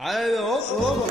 아유, 어, 어,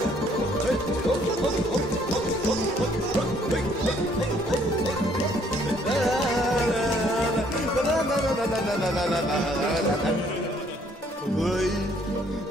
Ôi,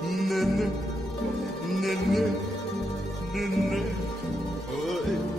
nè nè, nè nè, nè nè, ôi.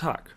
Tag.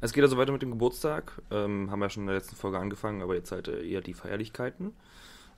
Es geht also weiter mit dem Geburtstag. Ähm, haben wir schon in der letzten Folge angefangen, aber jetzt halt äh, eher die Feierlichkeiten.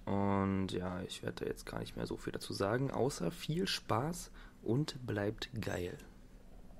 Und ja, ich werde da jetzt gar nicht mehr so viel dazu sagen, außer viel Spaß und bleibt geil.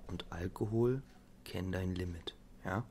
Und Alkohol, kenn dein Limit, ja?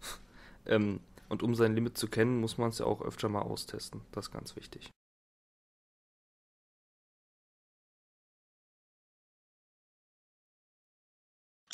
ähm, und um sein Limit zu kennen, muss man es ja auch öfter mal austesten. Das ist ganz wichtig.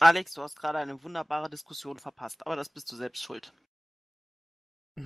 Alex, du hast gerade eine wunderbare Diskussion verpasst, aber das bist du selbst schuld.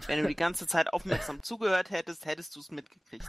Wenn du die ganze Zeit aufmerksam zugehört hättest, hättest du es mitgekriegt.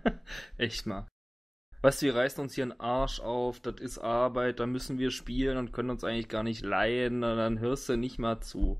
Echt mal. Weißt du, wir reißen uns hier einen Arsch auf, das ist Arbeit, da müssen wir spielen und können uns eigentlich gar nicht leihen, und dann hörst du nicht mal zu.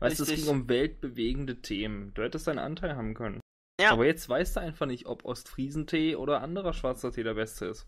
Weißt du, es ging um weltbewegende Themen. Du hättest deinen Anteil haben können. Ja. Aber jetzt weißt du einfach nicht, ob Ostfriesentee oder anderer schwarzer Tee der beste ist.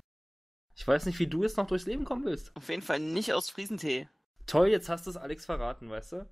Ich weiß nicht, wie du jetzt noch durchs Leben kommen willst. Auf jeden Fall nicht aus Friesentee. Toll, jetzt hast du es Alex verraten, weißt du?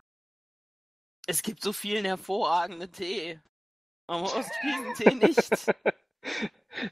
Es gibt so vielen hervorragenden Tee. Aber Ostfriesentee nicht.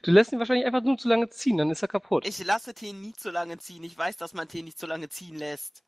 Du lässt ihn wahrscheinlich einfach nur zu lange ziehen, dann ist er kaputt. Ich lasse Tee nie zu lange ziehen. Ich weiß, dass man Tee nicht zu lange ziehen lässt.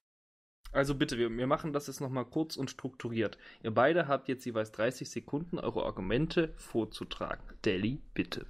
Also bitte, wir, wir machen das jetzt nochmal kurz und strukturiert. Ihr beide habt jetzt jeweils 30 Sekunden, eure Argumente vorzutragen. Deli, bitte.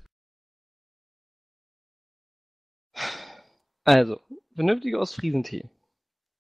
Also, vernünftiger Ostfriesentee.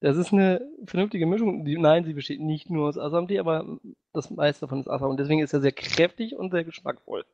Das ist eine vernünftige Mischung. Nein, sie besteht nicht nur aus Assamtee, aber das meiste davon ist Assam. Und deswegen ist er sehr kräftig und sehr geschmackvoll.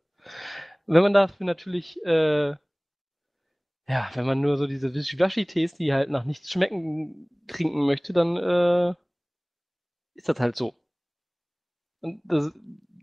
Wenn man dafür natürlich, äh, ja, wenn man nur so diese Wischiwaschi-Tees, die halt nach nichts schmecken, trinken möchte, dann äh, ist das halt so. Und das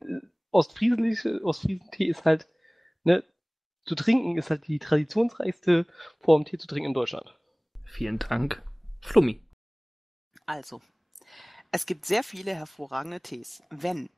äh, Ostfriesentee ist halt, ne, zu trinken ist halt die traditionsreichste Form, Tee zu trinken in Deutschland. Vielen Dank. Flummi. Also, es gibt sehr viele hervorragende Tees. Wenn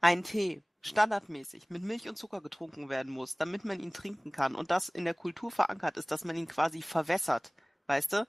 ein Tee standardmäßig mit Milch und Zucker getrunken werden muss, damit man ihn trinken kann und das in der Kultur verankert ist, dass man ihn quasi verwässert, weißt du?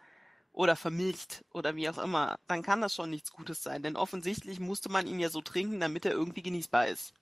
Oder vermilcht oder wie auch immer, dann kann das schon nichts Gutes sein, denn offensichtlich musste man ihn ja so trinken, damit er irgendwie genießbar ist.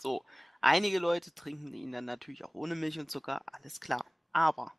So, einige Leute trinken ihn dann natürlich auch ohne Milch und Zucker, alles klar. Aber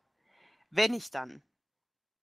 wenn ich dann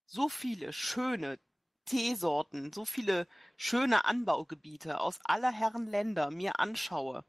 so viele schöne Teesorten, so viele schöne Anbaugebiete aus aller Herren Länder mir anschaue,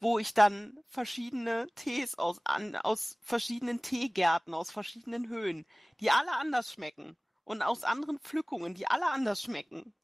wo ich dann verschiedene Tees aus, an, aus verschiedenen Teegärten, aus verschiedenen Höhen, die alle anders schmecken und aus anderen Pflückungen, die alle anders schmecken,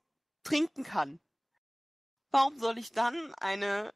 trinken kann. Warum soll ich dann eine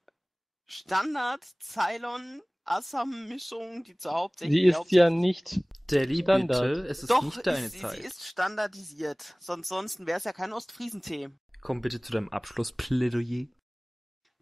Standard Ceylon Assam Mischung, die zur hauptsächlich Sie ist ja nicht Deli, Standard. Es ist Doch, nicht deine ist, Zeit. sie ist standardisiert. Sonst, sonst wäre es ja kein Ostfriesentee. Komm bitte zu deinem Abschlussplädoyer.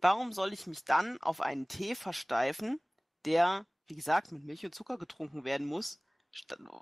Warum soll ich mich dann auf einen Tee versteifen, der, wie gesagt, mit Milch und Zucker getrunken werden muss?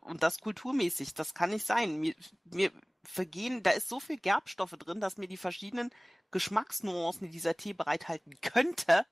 Und das kulturmäßig, das kann nicht sein. Mir, mir vergehen, da ist so viel Gerbstoffe drin, dass mir die verschiedenen Geschmacksnuancen, die dieser Tee bereithalten könnte,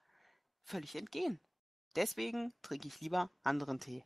völlig entgehen. Deswegen trinke ich lieber anderen Tee.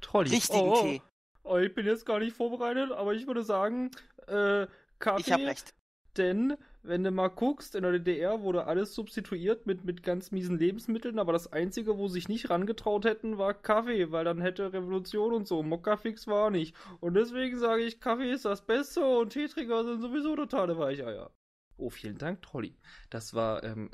Trolli. Richtigen oh, Tee. Oh, ich bin jetzt gar nicht vorbereitet, aber ich würde sagen, äh, Kaffee. Ich habe recht. Denn, wenn du mal guckst, in der DDR wurde alles substituiert mit, mit ganz miesen Lebensmitteln, aber das Einzige, wo sich nicht rangetraut hätten, war Kaffee, weil dann hätte Revolution und so. Mokkafix war nicht. Und deswegen sage ich, Kaffee ist das Beste und Teetrinker sind sowieso totale Weicheier. Oh, vielen Dank, Trolli. Das war ähm,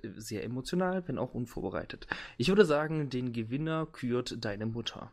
sehr emotional, wenn auch unvorbereitet. Ich würde sagen, den Gewinner kürt deine Mutter.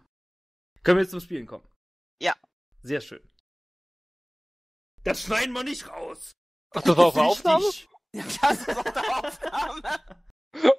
Können wir jetzt zum Spielen kommen? Ja. Sehr schön. Das schneiden wir nicht raus! Ach, das war auf der Aufnahme? Ja, das ist auf der Aufnahme.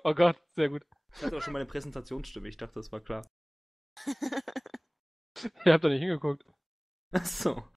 Oh Gott, sehr gut. Ich hatte auch schon meine Präsentationsstimme, ich dachte, das war klar. Ihr habt da nicht hingeguckt. Achso.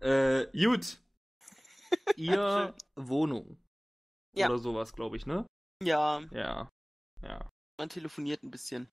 Äh, gut. Ihr Wohnung. Ja. Oder sowas, glaube ich, ne? Ja, Ja. Ja. man telefoniert ein bisschen.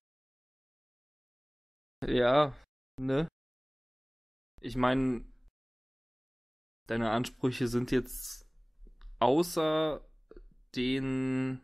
Ja, ne? Ich meine, deine Ansprüche sind jetzt außer den.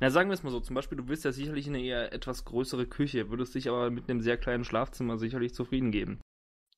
Na, sagen wir es mal so, zum Beispiel, du willst ja sicherlich eine eher etwas größere Küche, würdest dich aber mit einem sehr kleinen Schlafzimmer sicherlich zufrieden geben.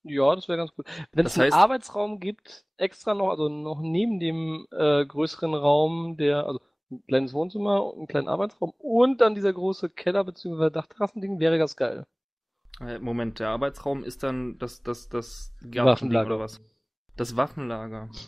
Ja, das wäre ganz gut. Wenn es einen heißt- Arbeitsraum gibt, extra noch, also noch neben dem äh, größeren Raum, der, also ein kleines Wohnzimmer einen kleinen Arbeitsraum und dann dieser große Keller bzw. Dachterrassending, wäre ganz geil. Äh, Moment, der Arbeitsraum ist dann das, das, das Waffenlager. oder was? Das Waffenlager.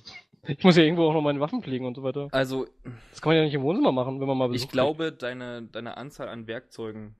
Ich muss ja irgendwo auch noch meine Waffen pflegen und so weiter. Also, Das kann man ja nicht im Wohnzimmer machen, wenn man mal Besuch Ich glaube, deine, deine Anzahl an Werkzeugen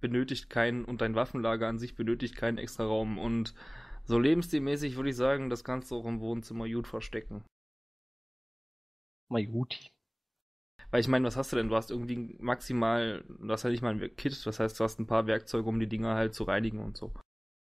benötigt keinen und dein Waffenlager an sich benötigt keinen extra Raum. Und so lebensstilmäßig würde ich sagen, das kannst du auch im Wohnzimmer gut verstecken. kriegt. Majuti. Weil ich meine, was hast du denn? Du hast irgendwie maximal, du hast ja nicht mal ein Kit, das heißt, du hast ein paar Werkzeuge, um die Dinger halt zu reinigen und so.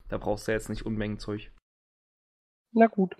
Da brauchst du ja jetzt nicht Unmengen Zeug. Na gut.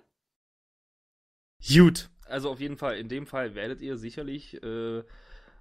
Gut, also auf jeden Fall, in dem Fall werdet ihr sicherlich äh,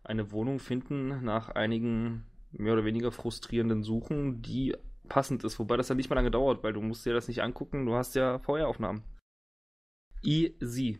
eine Wohnung finden nach einigen mehr oder weniger frustrierenden Suchen, die passend ist. Wobei das ja nicht mal lange dauert, weil du musst dir das nicht angucken, du hast ja VR-Aufnahmen. Easy.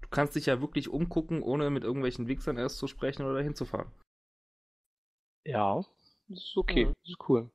Du kannst dich ja wirklich umgucken, ohne mit irgendwelchen Wichsern erst zu sprechen oder hinzufahren. Ja, das ist okay. Mhm. Das ist cool.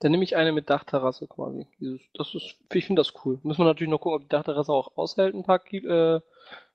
Dann nehme ich eine mit Dachterrasse quasi. Das ist, ich finde das cool. Muss man natürlich noch gucken, ob die Dachterrasse auch aushält, ein paar, Ki äh,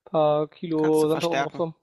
paar Kilo Kannst du Sache verstärken.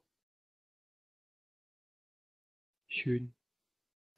Schön.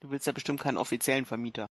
Du willst ja bestimmt keinen offiziellen Vermieter.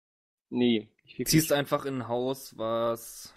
Nee, ich ziehst einfach in ein Haus, was.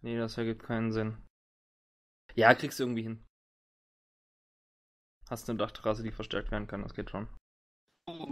Nee, das ergibt keinen Sinn. Ja, kriegst du irgendwie hin. Hast eine Dachterrasse, die verstärkt werden kann, das geht schon.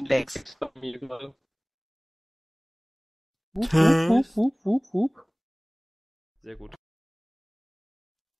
Lex. Wup, wup, wup, wup, wup, wup. Sehr gut.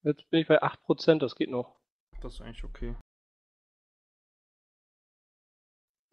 Jetzt bin ich bei 8%, das geht noch. Das ist eigentlich okay.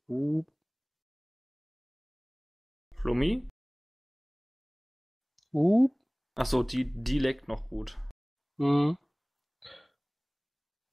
Wup, Flummi? wup. Achso, die, die leckt noch gut. Mhm.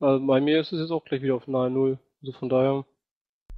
Also bei mir ist es jetzt auch gleich wieder auf nahe Null. Also von daher.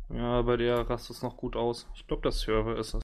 Ja, bei der rastet es noch gut aus. Ich glaube, das Server ist es.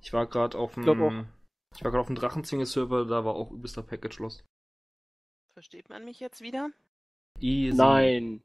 Ich war gerade auf dem. auch. Ich war gerade auf dem Drachenzwinge-Server, da war auch übelster Package-Loss. Versteht man mich jetzt wieder? Easy. Nein.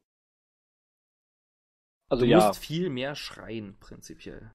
Also du ja. musst viel mehr schreien, prinzipiell.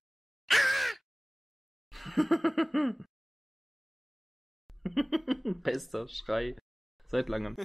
Bester Schrei. Seit langem.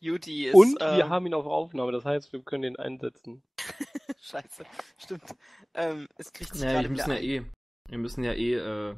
Juti ist. Und wir ähm, haben ihn auf Aufnahme, das heißt, wir können ihn einsetzen. Scheiße, stimmt. Ähm, es kriegt sich Ja, gerade wir müssen ja ein. eh. Wir müssen ja eh äh,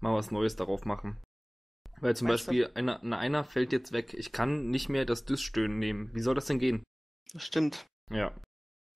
mal was Neues darauf machen. Weil zum Weißt Beispiel einer, einer fällt jetzt weg. Ich kann nicht mehr das Düss-Stöhnen nehmen. Wie soll das denn gehen? Stimmt. Ja.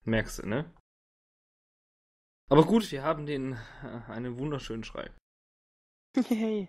Merkst du, ne? Aber gut, wir haben den äh, einen wunderschönen Schrei. Hey.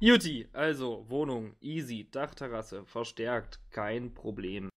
Juti, also Wohnung, easy, Dachterrasse, verstärkt, kein Problem.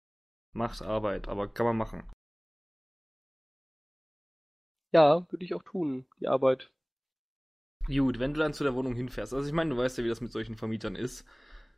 Macht Arbeit, aber kann man machen. Ja, würde ich auch tun, die Arbeit. Gut, wenn du dann zu der Wohnung hinfährst, also ich meine, du weißt ja, wie das mit solchen Vermietern ist.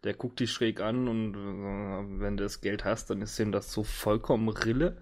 Der guckt dich schräg an und äh, wenn du das Geld hast, dann ist ihm das so vollkommen Rille.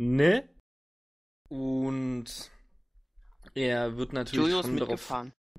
Ne? Und er wird natürlich ist schon darauf,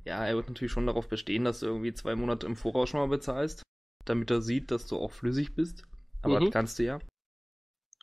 ja, er wird natürlich schon darauf bestehen, dass du irgendwie zwei Monate im Voraus schon mal bezahlst, damit er sieht, dass du auch flüssig bist. Aber Mhm. das kannst du ja.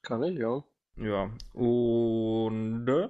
Kann ich, ja. Ja, und äh,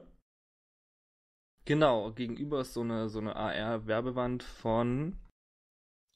genau, gegenüber ist so eine, so eine AR-Werbewand von.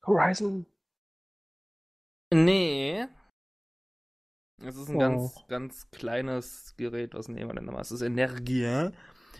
Horizon. Nee. Es ist ein Oh. ganz, ganz kleines Gerät, was nehmen wir denn nochmal? Es ist Energia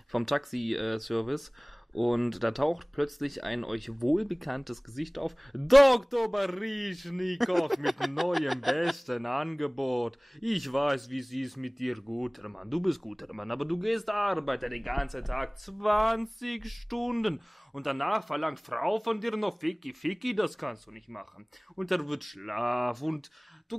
vom Taxi-Service. Und da taucht plötzlich ein euch wohlbekanntes Gesicht auf. Dr. Barischnikow mit neuem besten Angebot. Ich weiß, wie es ist mit dir, guter Mann. Du bist guter Mann, aber du gehst arbeiten den ganzen Tag 20 Stunden. Und danach verlangt Frau von dir noch Ficky, Ficky, das kannst du nicht machen. Und er wird Schlaf und du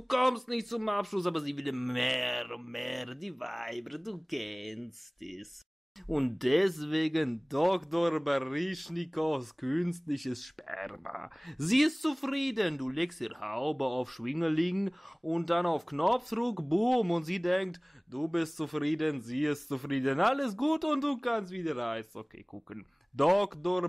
kommst nicht zum Abschluss, aber sie will mehr und mehr, die Weiber, du kennst es. Und deswegen Dr. Barischnikows künstliches Sperma. Sie ist zufrieden, du legst ihr Haube auf Schwingeling und dann auf Knopfdruck, boom, und sie denkt, du bist zufrieden, sie ist zufrieden, alles gut und du kannst wieder Eishockey gucken. Dr.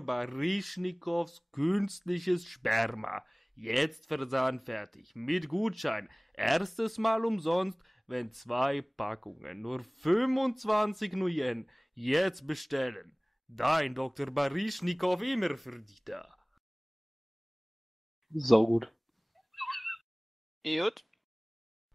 Barischnikows künstliches Sperma. Jetzt Versand fertig. Mit Gutschein. Erstes Mal umsonst, wenn zwei Packungen. Nur 25 Nuyen. Jetzt bestellen. Dein Dr. Barischnikow immer für dich da. Sau gut. Gut.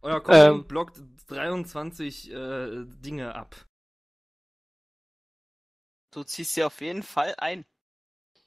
Euer Konto Ähm. blockt 23 äh, Dinge ab. Du ziehst ja auf jeden Fall ein.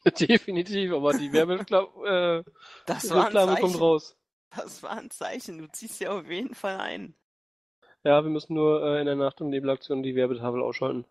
Definitiv, aber die Werbereklame äh, Das war ein Reklame kommt Zeichen. raus. Das war ein Zeichen. Du ziehst ja auf jeden Fall ein. Ja, wir müssen nur äh, in der Nacht- und Nebelaktion die Werbetafel ausschalten.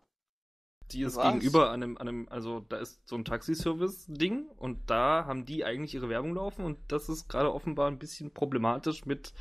Die ist Was? gegenüber an einem, an einem, also da ist so ein Taxiservice-Ding und da haben die eigentlich ihre Werbung laufen und das ist gerade offenbar ein bisschen problematisch mit.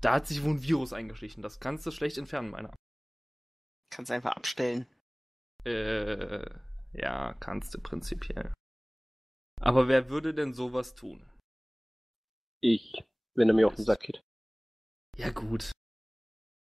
Da hat sich wohl ein Virus eingeschlichen. Das kannst du schlecht entfernen, meiner. Kannst einfach abstellen. Äh, ja, kannst du prinzipiell. Aber wer würde denn sowas tun? Ich, wenn er mir auf den Sack geht. Ja, gut.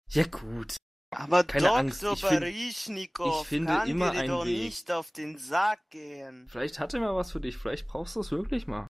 Ja, gut. Aber Keine Dr. Angst, ich find- ich finde kann immer dir einen doch Weg. nicht auf den Sack gehen. Vielleicht hat er mal was für dich. Vielleicht brauchst du es wirklich mal.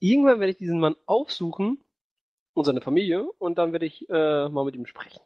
Irgendwann werde ich diesen Mann aufsuchen und seine Familie und dann werde ich äh, mal mit ihm sprechen.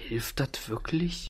Hilft das wirklich?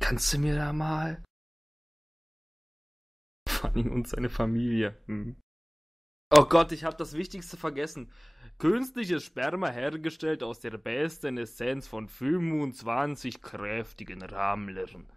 Kannst du mir da mal? Fanny und seine Familie. Hm. Oh Gott, ich habe das Wichtigste vergessen. Künstliches Sperma hergestellt aus der besten Essenz von 25 kräftigen Rammlern.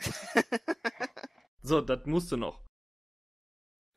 So, das musste noch.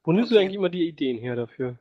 Wo nimmst du eigentlich immer die Ideen her dafür?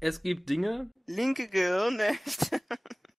Es gibt Dinge, Linke Gehirnhälfte.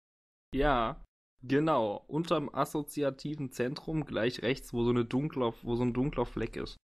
ja, genau, unterm assoziativen Zentrum gleich rechts, wo so eine dunkler, wo so ein dunkler Fleck ist.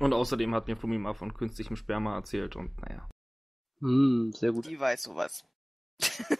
Und außerdem hat mir Flummi mal von künstlichem Sperma erzählt und naja. Hm, sehr gut. Die weiß sowas.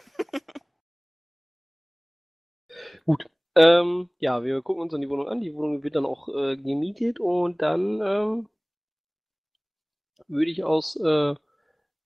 Gut. Ähm, ja, wir gucken uns dann die Wohnung an. Die Wohnung wird dann auch äh, gemietet und dann ähm, würde ich aus äh,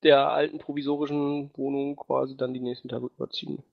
der alten provisorischen Wohnung quasi dann die nächsten Tage überziehen.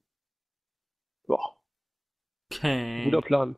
Ja, Okay. guter Plan.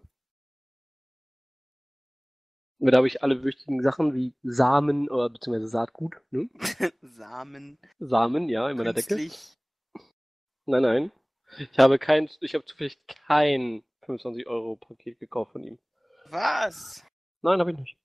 Da habe ich alle wichtigen Sachen wie Samen oder beziehungsweise Saatgut, ne? Samen. Samen, ja, in meiner Decke. Künstlich. Nein, nein. Ich habe kein, ich habe zufällig kein 25 Euro Paket gekauft von ihm. Was? Nein, habe ich nicht.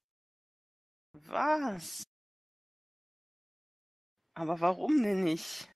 Was? Aber warum denn nicht?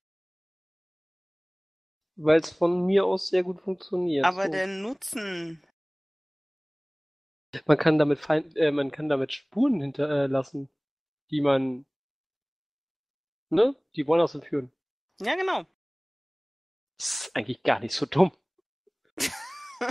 Weil es von mir aus sehr gut funktioniert. Aber so. der Nutzen. Man kann damit fein, äh, man kann damit Spuren hinterlassen, die man, ne, die woanders entführen. Ja, genau. Das ist eigentlich gar nicht so dumm.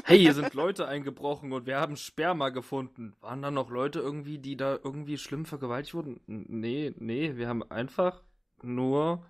Hey, hier sind Leute eingebrochen und wir haben Sperma gefunden. Waren da noch Leute irgendwie, die da irgendwie schlimm vergewaltigt wurden? Nee, nee, wir haben einfach nur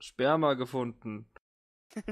Sperma gefunden.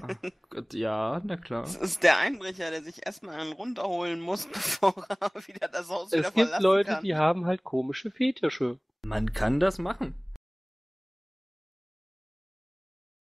Ach Gott, ja, na klar. Das ist der Einbrecher, der sich erstmal einen runterholen muss, bevor er wieder das Haus wieder Es gibt verlassen Leute, kann. die haben halt komische Fetische. Man kann das machen.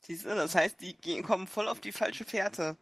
Siehst du, das heißt, die gehen, kommen voll auf die falsche Fährte.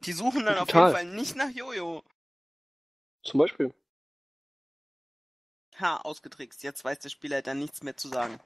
Die suchen dann auf Total. jeden Fall nicht nach Jojo. Zum Beispiel. Ha, ausgetrickst. Jetzt weiß der Spieler dann nichts mehr zu sagen.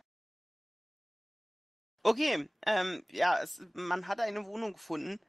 Okay, ähm, ja, es, man hat eine Wohnung gefunden.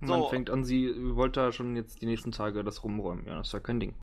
Man So. fängt an, sie wollte da schon jetzt die nächsten Tage das rumräumen. Ja, das ist ja kein Ding.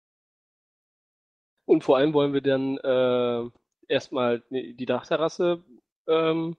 Und vor allem wollen wir dann äh, erstmal die Dachterrasse ähm,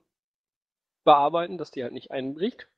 bearbeiten, dass die halt nicht einbricht.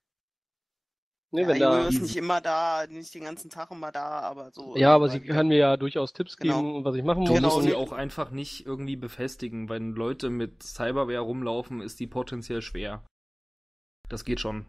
Ne, Ja, wenn da, ist nicht immer da, nicht den ganzen Tag immer da, aber so. ja, aber sie kann mir ja durchaus Tipps Genau. geben, was ich machen muss. Genau, musst und- sie auch einfach nicht irgendwie befestigen. Wenn Leute mit Cyberware rumlaufen, ist die potenziell schwer. Das geht schon.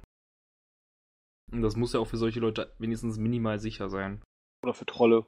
Und das muss ja auch für solche Leute wenigstens minimal sicher sein. Oder für Trolle.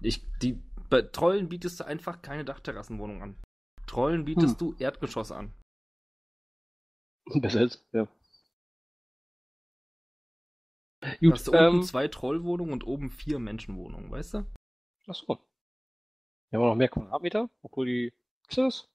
Ich, die, bei Trollen bietest du einfach keine Dachterrassenwohnung an. Trollen bietest du Erdgeschoss an. Besser ist, ja. Du Gut, hast unten ähm, zwei Trollwohnungen und oben vier Menschenwohnungen, weißt du? achso. Wir haben noch mehr Quadratmeter, obwohl die. Was ist das?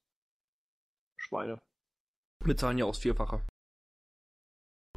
Schweine. Wir zahlen ja auch das Vierfache.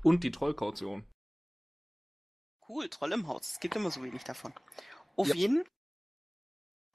Und die Trollkaution. Cool, Troll im Haus. Es gibt immer so wenig davon. Auf Ja. jeden?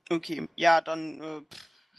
Okay, ja, dann äh,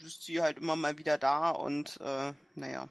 ist sie halt immer mal wieder da und äh, naja.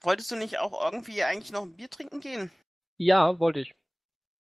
Wolltest du nicht auch irgendwie eigentlich noch ein Bier trinken gehen? Ja, wollte ich.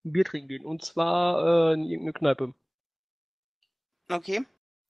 Ein Bier trinken gehen. Und zwar äh, in irgendeine Kneipe. Okay.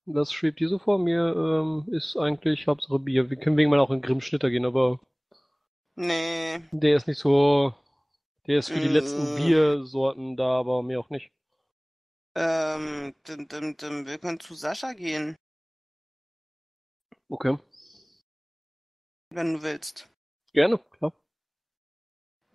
Das schwebt hier so vor mir. Ähm, ist eigentlich Hauptsache Bier. Wir können wegen mal auch in Grimm Schnitter gehen, aber Nee. der ist nicht so. Der ist für die Äh. letzten Biersorten da, aber mir auch nicht. Ähm, dim, dim, dim, wir können zu Sascha gehen, Okay. wenn du willst. Gerne, klar.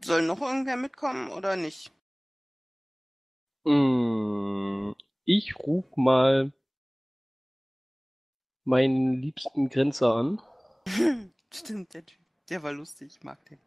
Soll noch irgendwer mitkommen oder nicht? Mm, ich ruf mal meinen liebsten Grenzer an. Stimmt, der Typ. Der war lustig, ich mag den.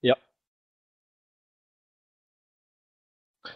Ja.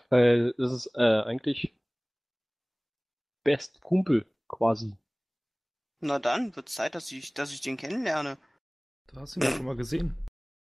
Weil das ist äh, eigentlich Best Kumpel quasi. Na dann, wird Zeit, dass ich, dass ich den kennenlerne. Da hast du ihn ja schon mal gesehen.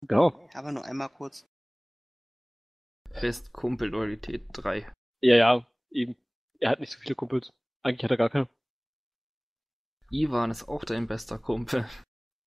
Genau. Aber nur einmal kurz. Best Kumpel Loyalität 3. Ja, ja, eben. Er hat nicht so viele Kumpels. Eigentlich hat er gar keine. Ivan ist auch dein bester Kumpel.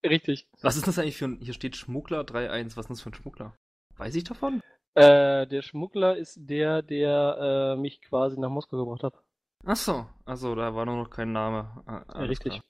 Richtig. Was ist das eigentlich für ein. Hier steht Schmuggler 3.1. Was ist das für ein Schmuggler? Weiß ich davon? Äh, der Schmuggler ist der, der äh, mich quasi nach Moskau gebracht hat. Achso, also da war nur noch kein Name. Ah, richtig. klar.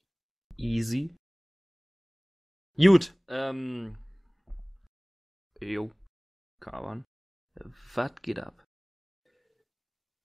Easy. Gut, ähm. Jo. Kavan. Was geht ab?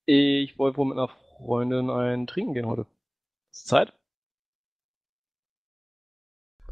Ich wollte wohl mit einer Freundin ein Trinken gehen heute. Ist Zeit?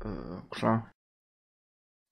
Äh, klar.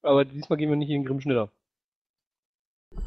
Aber diesmal gehen wir nicht in den Grimm Schnitter.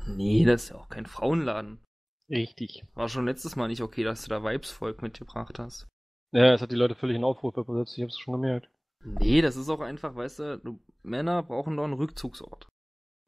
Nee, das ist ja auch kein Frauenladen. Richtig. War schon letztes Mal nicht okay, dass du da Vibes-Volk mitgebracht hast. Ja, es hat die Leute völlig in Aufruhr versetzt, ich hab's schon gemerkt. Nee, das ist auch einfach, weißt du Männer brauchen doch einen Rückzugsort.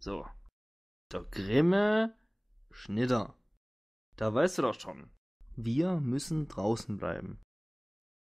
So. Der Grimme Schnitter. Da weißt du doch schon. Wir müssen draußen bleiben.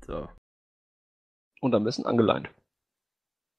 So. Und am besten angeleint.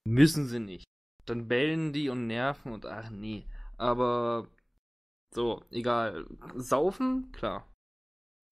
Müssen sie nicht. Dann bellen die und nerven und ach nee. Aber so, egal. Saufen, klar.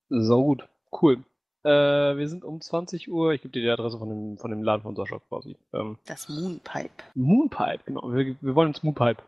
So gut. Cool. Äh, wir sind um 20 Uhr, ich gebe dir die Adresse von dem, von dem Laden von Sascha quasi. Ähm, Das Moonpipe. Moonpipe, genau. Wir, wir wollen ins Moonpipe.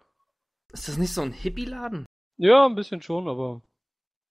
Ist das nicht so ein Hippie-Laden? Ja, ein bisschen schon, aber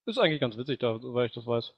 ist eigentlich ganz witzig, da, weil ich das weiß.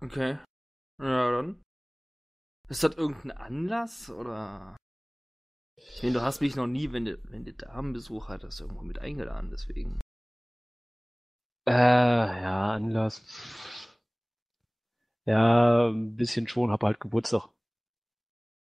Okay. Ja, dann. Ist das irgendein Anlass oder? Ich meine, du hast mich noch nie, wenn du, wenn du Damenbesuch hattest, irgendwo mit eingeladen, deswegen. Äh, ja, Anlass. Ja, ein bisschen schon, hab halt Geburtstag.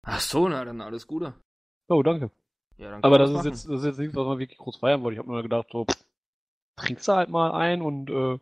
Ach so, na dann alles Gute. Oh, danke. Ja, dann Aber das ist jetzt, das ist jetzt nichts, was man wirklich groß feiern wollte. Ich habe nur gedacht, so, pff, trinkst du halt mal ein und äh,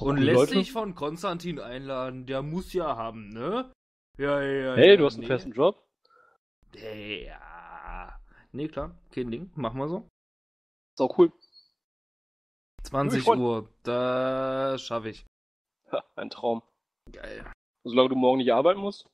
Und lässt sich von Konstantin einladen, der muss ja haben, ne? Ja, ja, Hey, ja. du hast einen nee. festen Job. Ja. Nee, klar, kein Ding. Machen wir so. Ist auch cool. 20 freuen. Uhr, das schaffe ich. Ha, ein Traum. Geil. Solange du morgen nicht arbeiten musst.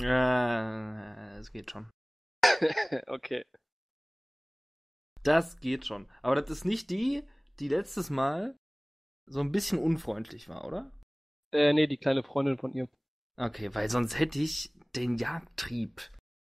Ja, es geht schon. okay. Das geht schon. Aber das ist nicht die, die letztes Mal so ein bisschen unfreundlich war, oder? Äh, nee, die kleine Freundin von ihr. Okay, weil sonst hätte ich den Jagdtrieb.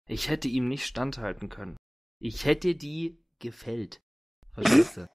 Ich hätte ihm nicht standhalten können. Ich hätte die gefällt. Verstehst du?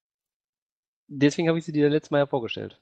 Deswegen habe ich sie dir letztes Mal ja vorgestellt.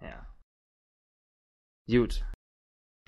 Ja. Gut.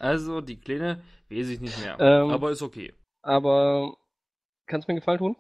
Also, die Kleine weiß ich nicht mehr. Ähm, Aber ist okay. Aber kannst du mir einen Gefallen tun?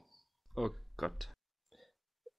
Oh Gott.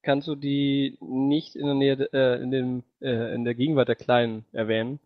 kannst du die nicht in der Nähe, äh, in dem, äh, in der Gegenwart der Kleinen erwähnen.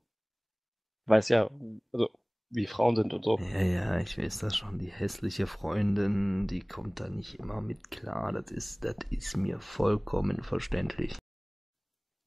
Weiß ja, also, wie Frauen sind und so. Ja, ja, ich weiß das schon. Die hässliche Freundin, die kommt da nicht immer mit klar. Das ist, das ist mir vollkommen verständlich.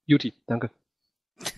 Juti, danke.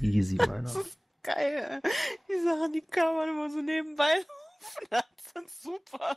Easy, meiner. Das ist geil. Die Sachen, die kann man immer so nebenbei laufen. Das ist super.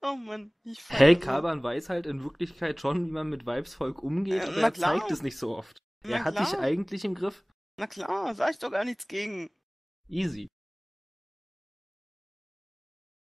Oh Mann, ich feier Hey. Kaban weiß halt in Wirklichkeit schon, wie man mit Weibsvolk umgeht, Äh, aber er zeigt klar. es nicht so oft. Na er hat dich klar. eigentlich im Griff. Na klar, sag ich doch gar nichts gegen. Easy.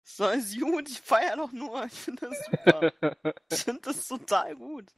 So ist gut, ich feier doch nur. Ich finde das super. ich finde das total gut.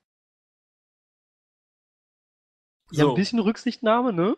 Ja, So. ein bisschen Rücksichtnahme, ne?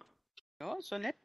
Ja, ist doch nett.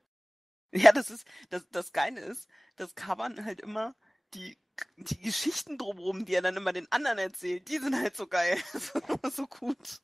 Ja, das ist, das, das Geile ist, dass Kaban halt immer die, die Geschichten drumherum, die er dann immer den anderen erzählt, die sind halt so geil. Das ist immer so gut.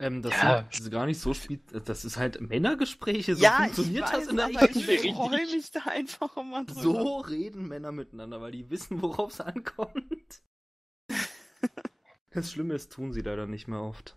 Ähm, das Ja. sind gar nicht so spiel. Das ist halt Männergespräche. So ja, funktioniert ich das weiß, in der aber echten ich Welt freue mich da einfach immer drüber. So reden Männer miteinander, weil die wissen, worauf es ankommt. Das Schlimme ist, tun sie leider nicht mehr oft.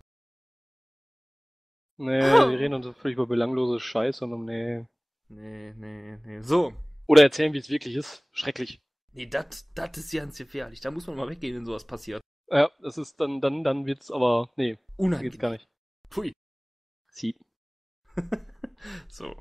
Nee, wir reden uns so völlig über belanglose Scheiße und um, nee. Nee, nee, nee. So. Oder erzählen, wie es wirklich ist. Schrecklich. Nee, das ist ganz gefährlich. Da muss man mal weggehen, wenn sowas passiert. Ja, das ist dann, dann, dann wird's aber, nee, geht's Unangenehm. gar nicht. Pfui. Sie. so.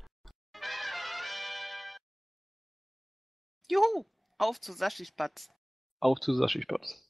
Juhu, auf zu Sashi-Spatz. Auf zu Sashi Spatz.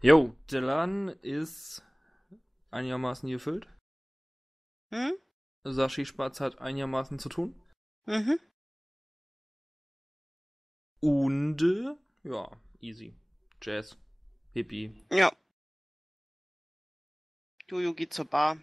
Jo, Delan ist einigermaßen gefüllt. Hm? Sashi Spatz hat einigermaßen zu tun. Mhm. Und, äh, ja, easy. Jazz. Hippie. Ja. Jojo geht zur Bar.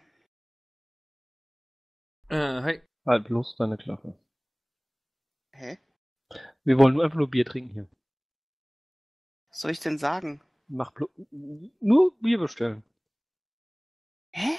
Äh, hi. Halt bloß deine Klappe. Hä? Wir wollen nur einfach nur Bier trinken hier. Was soll ich denn sagen? Mach blo nur Bier bestellen. Hä?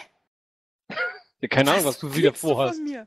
Ja, keine Ahnung, was du wieder vorhast. von mir?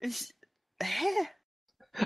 Ich. Hä?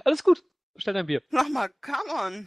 Alles gut. Bestell dein Bier. Nochmal, come on.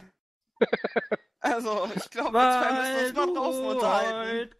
Also, ich glaube, wir zwei müssen uns mal draußen unterhalten. heute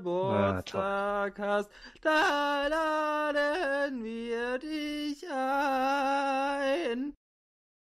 Geburtstag hast, da laden wir dich ein.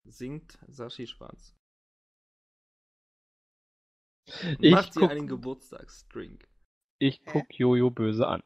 Singt Sashi Schwarz. Ich Macht sie guck- einen Geburtstagsdrink. Ich Hä? guck Jojo böse an.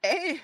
Ey!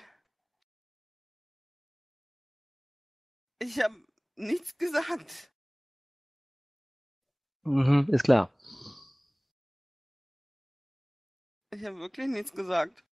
Ich habe nichts gesagt. Mhm, ist klar. Ich habe wirklich nichts gesagt.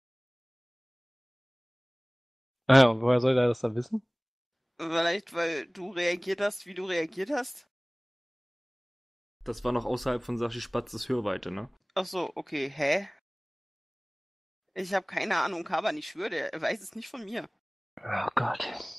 Ah ja, und woher soll er das dann wissen? Vielleicht, weil du reagiert hast, wie du reagiert hast? Das war noch außerhalb von Sashi Spatzes Hörweite, ne? Ach so, okay, hä? Ich habe keine Ahnung, Kaban, ich schwöre, er weiß es nicht von mir. Oh Gott.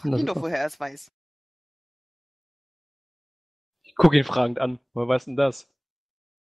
Frag ihn doch, woher er es weiß. Ich guck ihn fragend an. Woher weißt denn das?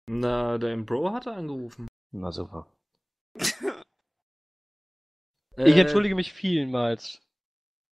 Na, dein Bro hatte angerufen. Na super. Äh, Ich entschuldige mich vielmals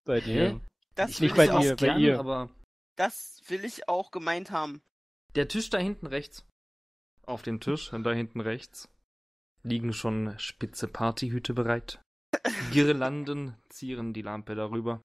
bei dir. Das Nicht ich bei auch, dir, bei gern, ihr. aber Das will ich auch gemeint haben. der Tisch da hinten rechts. Auf dem Tisch, da hinten rechts, liegen schon spitze Partyhüte bereit. Girlanden zieren die Lampe darüber.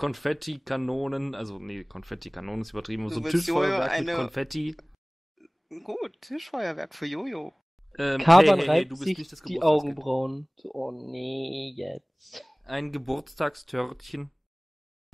Konfettikanonen, also nee, Konfettikanonen ist übertrieben, Du so ein Tischfeuerwerk mit eine- Konfetti. Gut, Tischfeuerwerk für Jojo. Ähm, Kaban hey, hey, hey, reibt du bist sich nicht das die. Augenbrauen. Oh nee, jetzt. Ein Geburtstagstörtchen.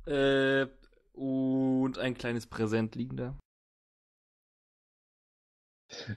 Äh, und ein kleines Präsent liegen da.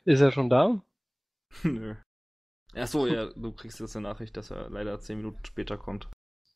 Ist er schon da? Nö. Ach so, ja, du kriegst jetzt eine Nachricht, dass er leider zehn Minuten später kommt.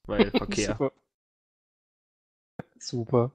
Weil Verkehr. Super. Super.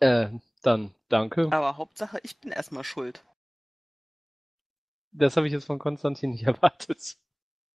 Äh, dann danke. Aber Hauptsache, ich bin erstmal schuld. Das habe ich jetzt von Konstantin nicht erwartet.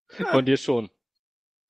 Von dir schon.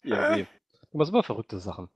Ja, weh. Du machst immer verrückte Sachen.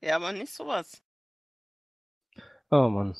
Ja, aber nicht sowas. Oh Mann.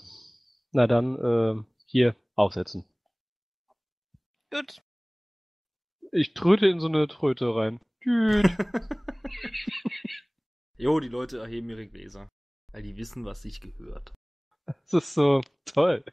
Na dann, äh, hier, aufsetzen. Gut. Ich tröte in so eine Tröte rein. Tüt. jo, die Leute erheben ihre Gläser. Weil die wissen, was sich gehört. Das ist so toll.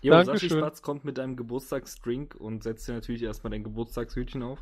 Jo, Dankeschön. Sashi Spatz kommt mit deinem Geburtstagsdrink und setzt dir natürlich erstmal dein Geburtstagshütchen auf.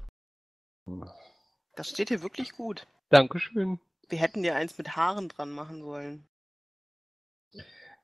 Das steht hier wirklich gut. Dankeschön. Wir hätten dir eins mit Haaren dran machen sollen.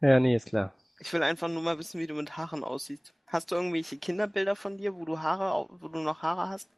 Ja, nee, ist klar. Ich will einfach nur mal wissen, wie du mit Haaren aussiehst. Hast du irgendwelche Kinderbilder von dir, wo du Haare, wo du noch Haare hast?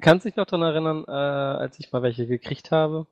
Kannst dich noch daran erinnern, äh, als ich mal welche gekriegt habe?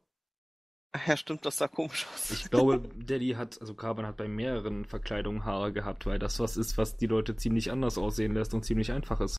Ja, stimmt, das sah komisch aus. Ich glaube, Daddy hat, also Carbon hat bei mehreren Verkleidungen Haare gehabt, weil das was ist, was die Leute ziemlich anders aussehen lässt und ziemlich einfach ist.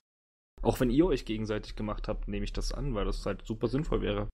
Auch wenn ihr euch gegenseitig gemacht habt, nehme ich das an, weil das halt super sinnvoll wäre.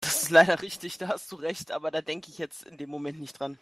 Das ist leider richtig, da hast du recht, aber da denke ich jetzt in dem Moment nicht dran.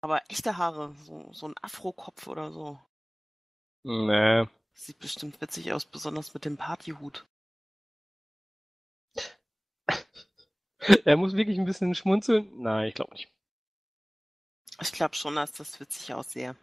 Aber echte Haare, so, so ein Afro-Kopf oder so. Nee. Sieht bestimmt witzig aus, besonders mit dem Partyhut. Er muss wirklich ein bisschen schmunzeln. Nein, ich glaube nicht. Ich glaube schon, dass das witzig aussehe.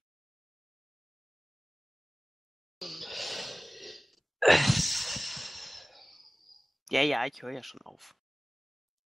Ja, ja, ich höre ja schon auf.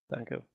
Danke.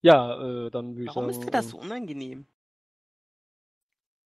Ja, äh, dann würde ich Warum sagen. ist dir das ähm, so unangenehm?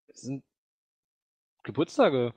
Es sind Geburtstage.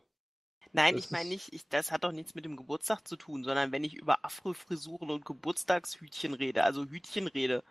Nein, das ich meine nicht, ich, das hat doch nichts mit dem Geburtstag zu tun, sondern wenn ich über Afro-Frisuren und Geburtstagshütchen rede, also Hütchen rede.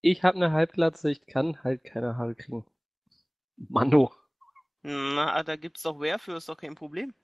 Ich habe eine Halbglatze, ich kann halt keine Haare kriegen. Mano. Na, da gibt's doch wer für, ist doch kein Problem.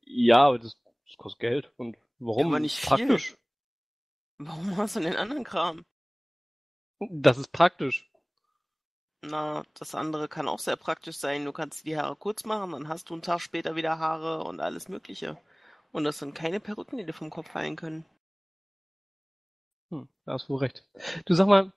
Ja, aber das, das kostet Geld. Und warum? Aber nicht viel. praktisch. Warum hast du denn anderen Kram? Das ist praktisch. Na, das andere kann auch sehr praktisch sein. Du kannst die Haare kurz machen, dann hast du einen Tag später wieder Haare und alles Mögliche. Und das sind keine Perücken, die dir vom Kopf fallen können. Hm, da hast wohl recht. Du sag mal.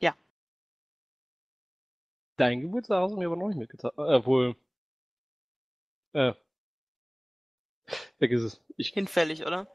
Ja. Dein Geburtstag hast du mir aber noch nicht mitgeteilt. Äh, wohl. Äh. Vergiss es. Ich, Hinfällig, oder?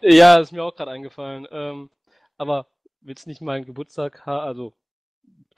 ja, ist mir auch gerade eingefallen. Ähm, aber willst du nicht meinen Geburtstag, also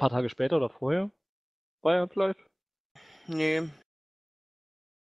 paar Tage später oder vorher feiern vielleicht? Nee.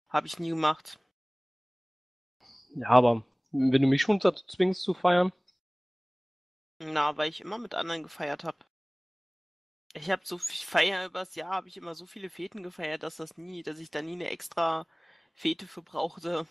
Hab ich nie gemacht. Ja, aber wenn du mich schon dazu zwingst zu feiern, Na, weil ich immer mit anderen gefeiert habe. Ich habe so viel Feier übers Jahr, habe ich immer so viele Feten gefeiert, dass das nie, dass ich da nie eine extra Fete für brauchte.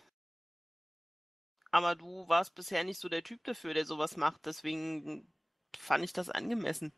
Aber du warst bisher nicht so der Typ dafür, der sowas macht, deswegen fand ich das angemessen.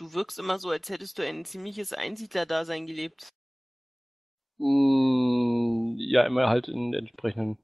Du wirkst immer so, als hättest du ein ziemliches Einsiedlerdasein gelebt. mh, ja, immer halt in entsprechenden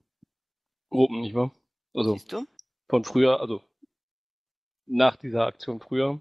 Gruppen, nicht wahr? Also Siehst du? von früher, also nach dieser Aktion früher,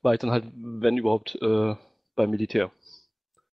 war ich dann halt, wenn überhaupt, äh, beim Militär.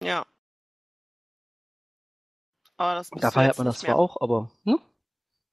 Ja. Aber das Da feiert man das zwar auch, aber, ne?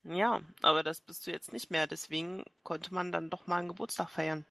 Ja, aber das bist du jetzt nicht mehr. Deswegen konnte man dann doch mal einen Geburtstag feiern.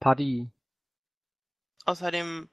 Party. Außerdem,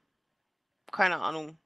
keine Ahnung,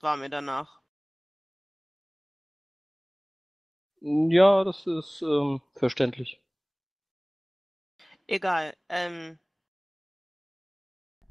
war mir danach. Ja, das ist ähm, verständlich. Egal. Ähm,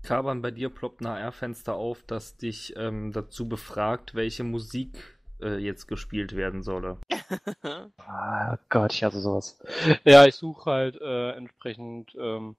Carbon, bei dir ploppt ein AR-Fenster auf, das dich ähm, dazu befragt, welche Musik äh, jetzt gespielt werden solle. Ah Gott, ich hasse sowas. Ja, ich suche halt äh, entsprechend ähm,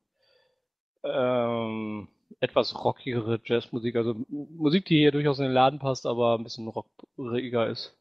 ähm, etwas rockigere Jazzmusik, also Musik, die hier durchaus in den Laden passt, aber ein bisschen rockiger ist.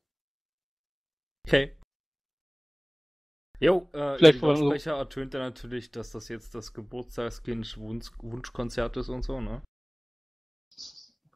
Okay. Jo, äh, Vielleicht über Lautsprecher ertönt er natürlich, dass das jetzt das Geburtstagskind-Wunschkonzert ist und so, ne?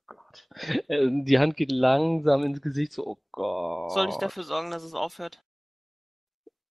Gott. Äh, Die Hand geht langsam ins Gesicht, so, oh Gott. soll ich dafür sorgen, dass es aufhört?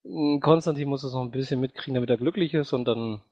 Mm, Konstantin muss das noch ein bisschen mitkriegen, damit er glücklich ist und dann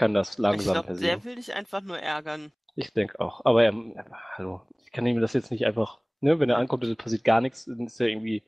kann das Ich langsam glaube, passieren. der will dich einfach nur ärgern. Ich denke auch. Aber er, aber, hallo, ich kann ihm das jetzt nicht einfach, ne, wenn er ankommt und es passiert gar nichts, dann ist er irgendwie,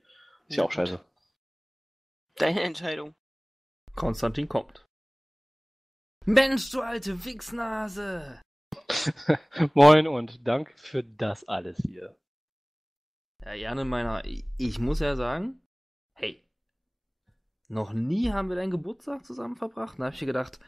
ist ja Ja, auch scheiße. Deine Entscheidung. Konstantin kommt. Mensch, du alte Wichsnase! Moin und danke für das alles hier. Ja, gerne meiner. Ich muss ja sagen, hey, noch nie haben wir deinen Geburtstag zusammen verbracht. Da habe ich gedacht,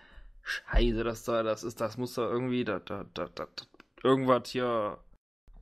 scheiße, das da, das ist, das muss da irgendwie, da, da, da, da, da irgendwas hier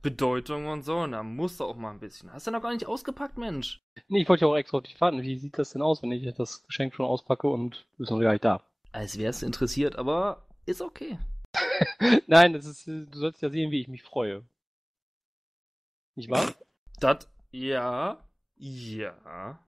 Bedeutung und so. Und da musst du auch mal ein bisschen. Hast du noch gar nicht ausgepackt, Mensch? Nee, ich wollte ja auch extra auf dich warten. Wie sieht das denn aus, wenn ich das Geschenk schon auspacke und du bist noch gar nicht da? Als wärst du interessiert, aber ist okay. Nein, das ist, du sollst ja sehen, wie ich mich freue. Nicht wahr? Das, ja, ja.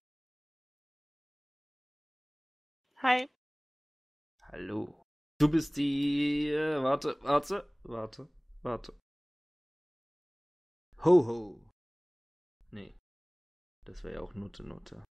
Hi. Hallo. Du bist die. Äh, warte, warte, warte, warte. Ho, ho. Nee. Das wäre ja auch Nutte, Nutte.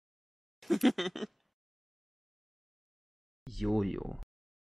Jojo.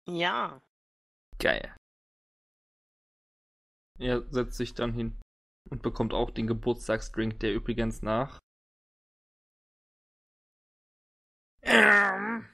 ja. Geil. Er setzt sich dann hin und bekommt auch den Geburtstagsdrink, der übrigens nach. Ähm,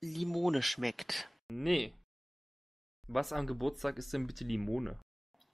Limone schmeckt. Nee. Was am Geburtstag ist denn bitte Limone?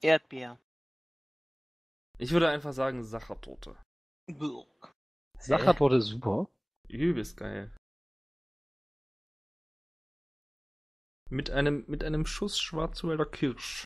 Erdbeer. Ich würde einfach sagen Sachertorte. Sachertorte ist super. Übelst geil. Mit einem, mit einem Schuss Schwarzwälder Kirsch.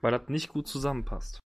Weil das nicht gut zusammenpasst.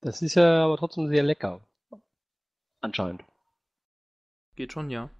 Das ist ja aber trotzdem sehr lecker. Anscheinend. Geht schon, ja.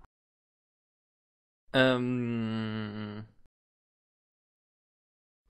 Ähm.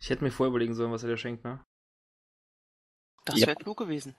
Ich hätte mir vorher überlegen sollen, was er dir schenkt, ne? Das Ja. wäre klug gewesen.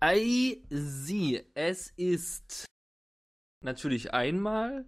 Ei, sie, es ist natürlich einmal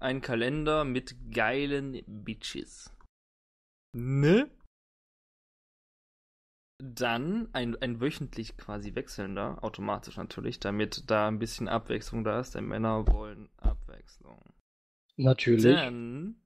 ein Kalender mit geilen Bitches. Ne? Dann ein, ein wöchentlich quasi wechselnder, automatisch natürlich, damit da ein bisschen Abwechslung da ist, denn Männer wollen Abwechslung. Natürlich. Dann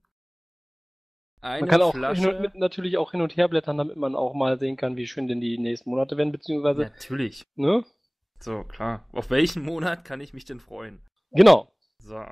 man kann auch Flasche. hin und, mit, natürlich auch hin und her blättern, damit man auch mal sehen kann, wie schön denn die nächsten Monate werden, beziehungsweise, Natürlich. ne? So, klar. Auf welchen Monat kann ich mich denn freuen? Genau. So.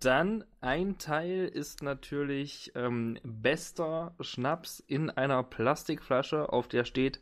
Dann ein Teil ist natürlich ähm, bester Schnaps in einer Plastikflasche, auf der steht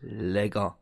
lecker.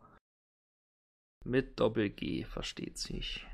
Mit Doppel-G, versteht sich.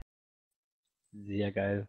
Sehr geil.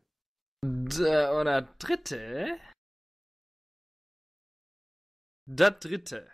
Oder dritte. Das dritte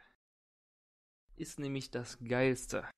ist nämlich das geilste.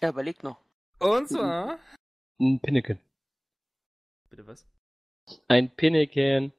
Er überlegt noch. Und zwar. Ein Pinneken. Bitte was? Ein Pinneken.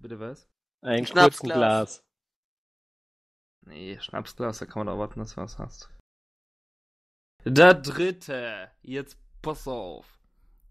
Bitte was? Ein Schnapsglas. Glas. Nee, Schnapsglas, da kann man doch warten, dass du was hast. Der dritte, jetzt pass auf,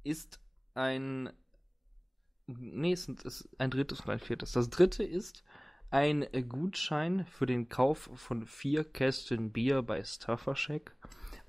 ist ein. Nee, es ist ein drittes und ein viertes. Das dritte ist ein Gutschein für den Kauf von vier Kästen Bier bei Stafferscheck.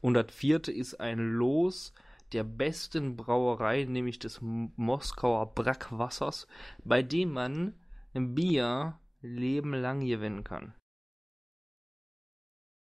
Und das vierte ist ein Los der besten Brauerei, nämlich des Moskauer Brackwassers, bei dem man Bier lebenlang gewinnen kann.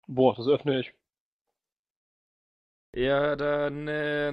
Boah, das öffne ich. Ja, dann, äh,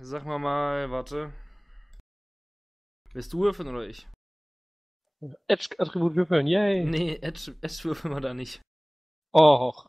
sag mal mal, warte. Willst du würfeln oder ich? Edge-Attribut würfeln, yay. Nee, Edge, Edge würfeln wir da nicht. Och,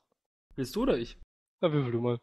Willst du oder ich? da würfel du mal.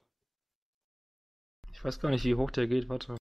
Ich weiß gar nicht, wie hoch der geht, warte.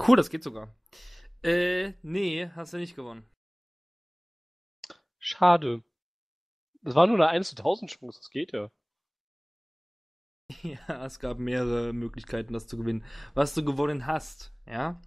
Cool, das geht sogar. Äh, nee, hast du nicht gewonnen. Schade. Das war nur eine 1 zu 1000 Chance, das geht ja. Ja, es gab mehrere Möglichkeiten, das zu gewinnen. Was du gewonnen hast, ja,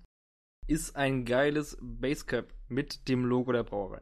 ist ein geiles Basecap mit dem Logo der Brauerei.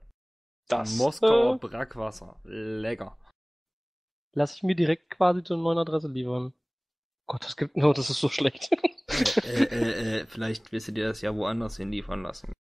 Moskauer äh, Brackwasser. Lecker. lass ich mir direkt quasi zur neuen Adresse liefern. Gott, das gibt nur, das ist so schlecht. äh, äh, äh, vielleicht wirst du dir das ja woanders hinliefern lassen.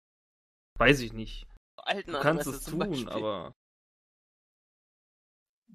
Weiß ich nicht. Alten Du kannst Adresse es tun, Beispiel. aber.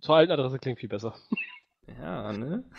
Zur alten Adresse klingt viel besser. Ja, ne?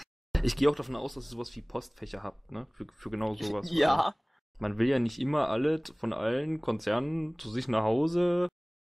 Ich gehe auch davon aus, dass ihr sowas wie Postfächer habt, ne? Für, für genau sowas. Ja. Man will ja nicht immer alle von allen Konzernen zu sich nach Hause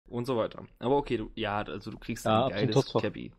und so weiter. Aber okay, du, ja, also du kriegst Ja, ein geiles. Cappy.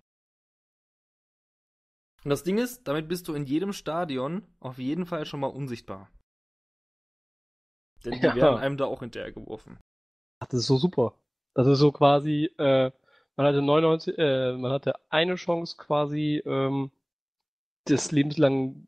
Und das Ding ist, damit bist du in jedem Stadion auf jeden Fall schon mal unsichtbar. Denn die Ja. werden einem da auch hinterhergeworfen. Ach, das ist so super. Das ist so quasi, äh, man hatte 99, äh, man hatte eine Chance quasi, ähm, das lebenslang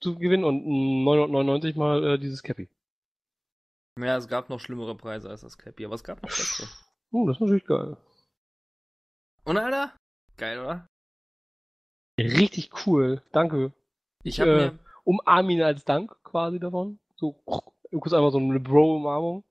zu gewinnen und 999 mal äh, dieses Cappy. Ja, es gab noch schlimmere Preise als das Cappy, aber es gab noch bessere. Oh, das ist natürlich geil. Und Alter? Geil, oder? Richtig cool. Danke. Ich habe äh, mir. Umarm ihn als Dank quasi davon. So, kurz einmal so eine Bro-Umarmung.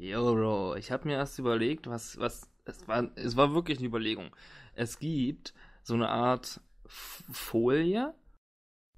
Yo, Bro, ich habe mir erst überlegt, was, was, es war, es war wirklich eine Überlegung. Es gibt so eine Art Folie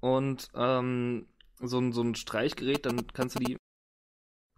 und ähm, so, ein- so ein Streichgerät, dann kannst du die.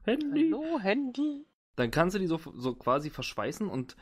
Handy? Hallo, Handy. Dann kannst du die so, so quasi verschweißen und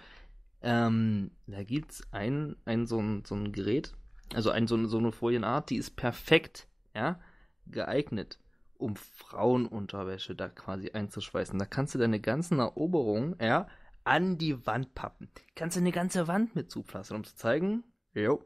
ähm, da gibt's ein, ein so, ein so ein Gerät, also ein, so, eine- so eine Folienart, die ist perfekt, ja, geeignet, um Frauenunterwäsche da quasi einzuschweißen. Da kannst du deine ganzen Eroberungen, ja, an die Wand pappen. Kannst du eine ganze Wand mit zupflastern, um zu zeigen, jo,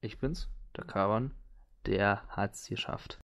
ich bin's, der Kavan, der hat's geschafft.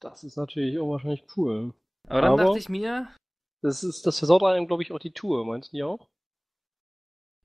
Das ist natürlich auch wahrscheinlich cool. Aber dann Aber- dachte ich mir, Das ist, das versaut einem, glaube ich, auch die Tour, meinst du nicht auch?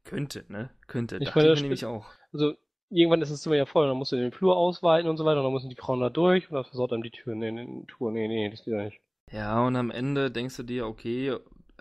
könnte, ne? Könnte. Ich dachte meine, ich nämlich auch. Also, irgendwann ist das Zimmer ja voll, dann musst du den Flur ausweiten und so weiter, und dann müssen die Frauen da durch und das versaut einem die Tür. Nee, nee, Tour, nee, nee, das geht ja nicht. Ja, und am Ende denkst du dir, okay,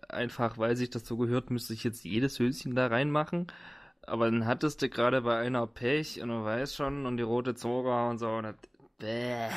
einfach weil sich das so gehört, müsste ich jetzt jedes Höschen da reinmachen. Aber dann hattest du gerade bei einer Pech und du weißt schon, und die rote Zora und so, und das, bäh.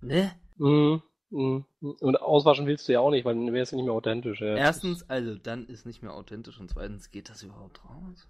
Ne? Mhm. Mhm. Und auswaschen willst du ja auch nicht, weil dann wäre es nicht mehr authentisch. Ja. Erstens, also dann ist nicht mehr authentisch und zweitens, geht das überhaupt raus?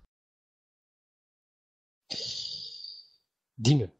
Dinge.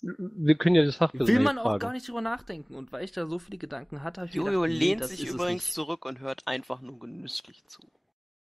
Wir können ja das Fachwissen Will man auch fragen. gar nicht drüber nachdenken. Und weil ich da so viele Gedanken hatte, habe ich Jojo gedacht, nee, lehnt das sich übrigens zurück und hört einfach nur genüsslich zu.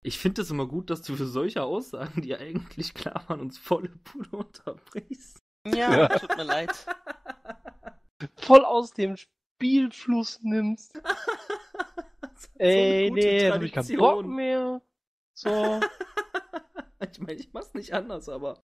Ich finde es immer gut, dass du für solche Aussagen, die eigentlich klar waren, uns volle Pulle unterbrichst. Ja, tut mir leid. Voll aus dem Spielfluss nimmst. So Ey, nee, jetzt hab ich keinen Bock mehr. So. Ich meine, ich mach's nicht anders, aber.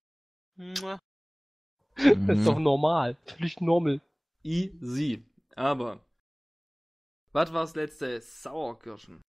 Das ist doch normal. Völlig normal. Easy. Aber. Was war das letzte? Sauerkirschen.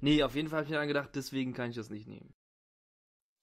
Nee, auf jeden Fall habe ich mir dann gedacht, deswegen kann ich das nicht nehmen.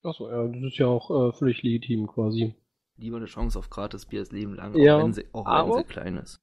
Achso, ja, das ist ja auch äh, völlig legitim quasi. Lieber eine Chance auf gratis Bier das Leben lang, Ja, auch wenn sie, auch wenn aber- sie klein ist.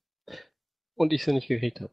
Und ich sie nicht gekriegt habe.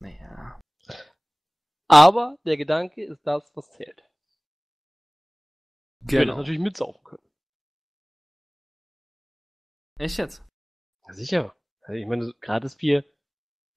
Naja. Aber der Gedanke ist das, was zählt. Ich werde das Genau. natürlich mitsaufen können. Echt jetzt? Ja, sicher. Also ich meine, gratis Bier.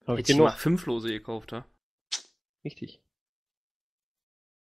Hab ich Hätte ich mal genug. fünf Lose gekauft, ha? Richtig.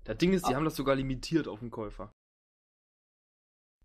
Das Ding ist, die Ah. haben das sogar limitiert auf den Käufer.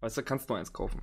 Weißt du, kannst nur eins kaufen.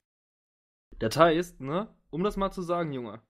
Das heißt, ne, um das mal zu sagen, Junge,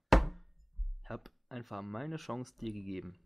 ich hab einfach meine Chance dir gegeben.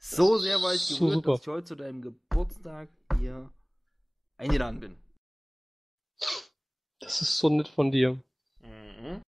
So sehr war ich gerührt, super. dass ich heute zu deinem Geburtstag hier eingeladen bin. Das ist so nett von dir. Mhm.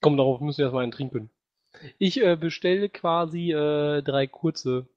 Komm, darauf müssen wir erstmal einen trinken. Ich äh, bestelle quasi äh, drei kurze.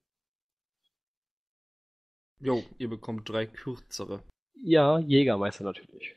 Jo, ihr bekommt drei kürzere. Ja, Jägermeister natürlich.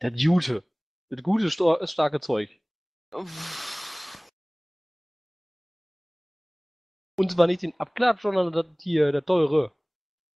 Der Jute. Das gute, starke Zeug. Und zwar nicht den Abklatsch, sondern das hier, der teure.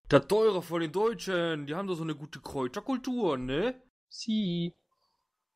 Das teure von den Deutschen, die haben doch so eine gute Kräuterkultur, ne? Sie.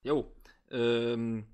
Jo, ähm,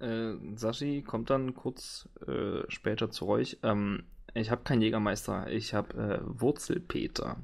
äh, Sashi kommt dann kurz äh, später zu euch. Ähm, ich habe keinen Jägermeister, ich habe äh, Wurzelpeter.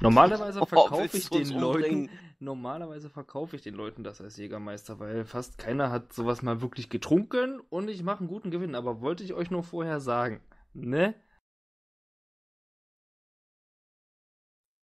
Normalerweise Oh, verkaufe willst ich den Leuten, normalerweise verkaufe ich den Leuten das als Jägermeister, weil fast keiner hat sowas mal wirklich getrunken und ich mache einen guten Gewinn. Aber wollte ich euch nur vorher sagen, ne?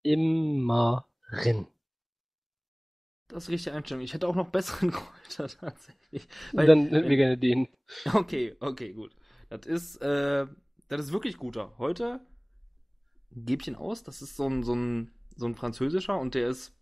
Immerin. Das ist richtige Einstellung. Ich hätte auch noch besseren Kräuter tatsächlich. Weil- dann wenn- wir gerne den. Okay, okay, gut. Das ist, äh, das ist wirklich guter. Heute gebe ich ihn aus. Das ist so ein, so ein, so ein französischer und der ist,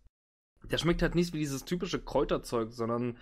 der schmeckt halt nicht wie dieses typische Kräuterzeug, sondern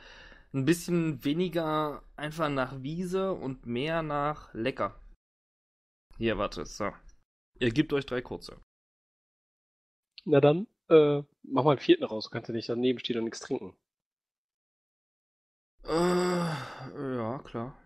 ein bisschen weniger einfach nach Wiese und mehr nach lecker. Hier, warte, so. Ihr gebt euch drei kurze. Na dann, äh, mach mal einen vierten raus. Du kannst ja nicht daneben stehen und nichts trinken. Äh, ja, klar.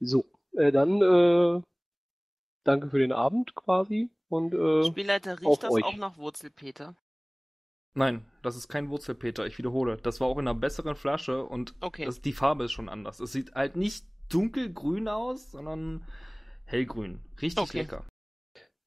So, äh, dann, äh, danke für den Abend quasi. Und, äh, Spielleiter, auf riecht das euch. auch nach Wurzelpeter? Nein, das ist kein Wurzelpeter, ich wiederhole. Das war auch in einer besseren Flasche und Okay. das, die Farbe ist schon anders. Es sieht halt nicht dunkelgrün aus, sondern hellgrün. Richtig Okay. lecker.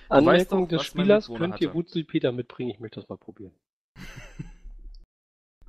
Anmerkung des Spielers, könnt ihr. Wurzelpeter mitbringen? Ich möchte das mal probieren.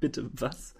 Bitte, was?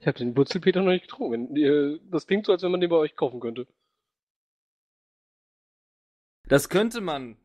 Ich habe den Wurzelpeter noch nicht getrunken. Das klingt so, als wenn man den bei euch kaufen könnte. Das könnte man.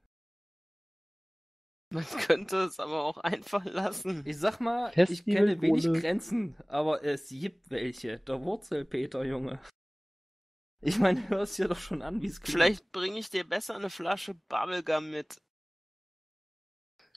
Man könnte es aber auch einfach lassen. Ich sag mal, ich kenne wenig ohne- Grenzen, aber es gibt welche. Der Wurzelpeter, Junge. Ich meine, hörst ja doch schon an, wie es klingt. Vielleicht bringe ich dir besser eine Flasche Bubblegum mit.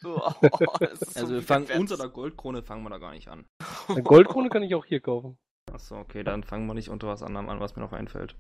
Oh, Also wir fangen widerwärtig. unter der Goldkrone fangen wir da gar nicht an. Eine Goldkrone kann ich auch hier kaufen. Achso, okay, dann fangen wir nicht unter was anderem an, was mir noch einfällt.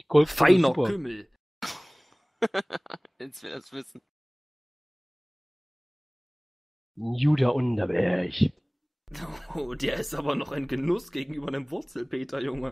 Die Goldkrone ist Feiner super. Kümmel. Jetzt will das wissen. Judah Unterberg. Oh, der ist aber noch ein Genuss gegenüber einem Wurzelpeter, Junge.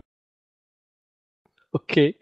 Okay.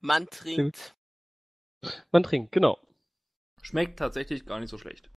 Man trinkt. Man trinkt, genau. Schmeckt tatsächlich gar nicht so schlecht.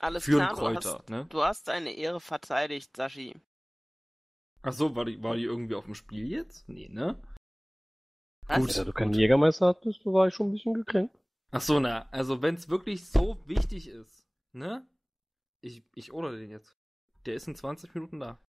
Alles Für einen klar, du Kräuter, hast, ne? du hast deine Ehre verteidigt, Sashi. Achso, war die, war die irgendwie auf dem Spiel jetzt? Nee, ne? Was? Gut. Da du keinen Jägermeister hattest, war ich schon ein bisschen gekränkt. Achso, na, also wenn es wirklich so wichtig ist, ne? Ich, ich order den jetzt. Der ist in 20 Minuten da.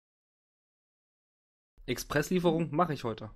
Expresslieferung mache ich heute.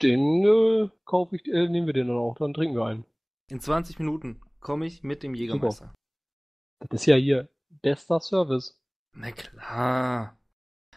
Den äh, kaufe ich, äh, nehmen wir den dann auch, dann trinken wir einen. In 20 Minuten komme ich mit dem Jägermeister. Das ist ja hier bester Service. Na klar.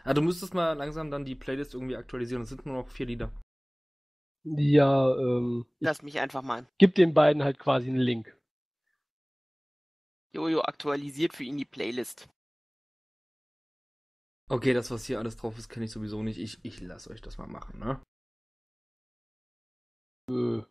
Ah, du müsstest mal langsam dann die Playlist irgendwie aktualisieren. Es sind nur noch vier Lieder. Ja, ähm, Lass mich einfach mal. gebe den beiden halt quasi einen Link. Jojo aktualisiert für ihn die Playlist. Okay, das, was hier alles drauf ist, kenne ich sowieso nicht. Ich, ich lasse euch das mal machen, ne? Äh,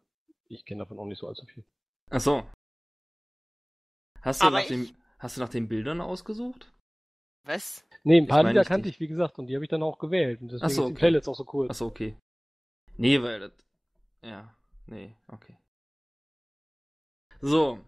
ich kenne davon auch nicht so allzu viel. Ach so. Hast du, Aber nach dem, ich- hast du nach den Bildern ausgesucht? Was? Nee, ein paar Lieder kannte ich, wie gesagt, und die habe ich dann auch gewählt. Und deswegen Ach so, ist die okay. Playlist auch so cool. Achso, okay. Nee, weil das. Ja, nee, okay. So.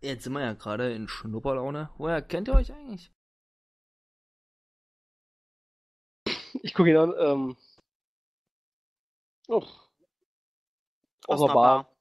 Jetzt sind wir ja gerade in Schnupperlaune. Woher kennt ihr euch eigentlich? Ich gucke ihn an, ähm. Oh, aus einer Bar.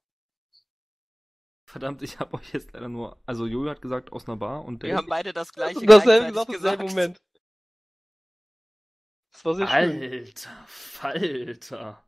Verdammt, ich habe euch jetzt leider nur. Also, Jojo hat gesagt aus einer Bar und Wir der. haben beide das gleiche Dasselbe gleichzeitig gesagt Moment. Das war sehr schön. Alter, Falter.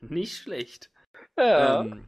Nicht schlecht. Ja. Ähm,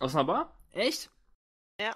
aus einer Bar? Echt? Ja.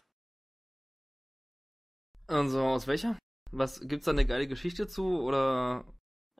Also, aus welcher? Was, gibt's da eine geile Geschichte zu? Oder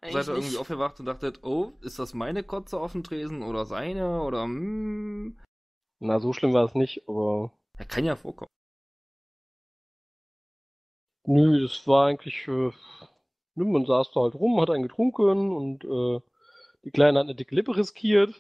Eigentlich seid ihr irgendwie nicht. aufgewacht und dachtet, oh, ist das meine Kotze auf dem Tresen oder seine? Oder, hm. Na, so schlimm war es nicht, aber. Ja, kann ja vorkommen. Nö, das war eigentlich. Äh, nö, man saß da halt rum, hat einen getrunken und äh, die Kleine hat eine dicke Lippe riskiert.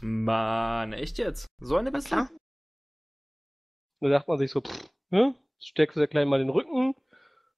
Mann, echt jetzt? So eine du? Da dachte man sich so, pff, ne? Steckst du der Kleinen mal den Rücken,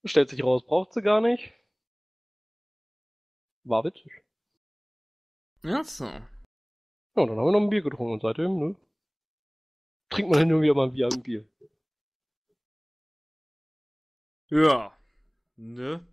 stellt sich raus, braucht sie gar nicht. War witzig. Ja, so. Ja, und dann haben wir noch ein Bier getrunken und seitdem, ne? Trinkt man hin und wieder mal ein Bier, ein Bier. Ja. Ne?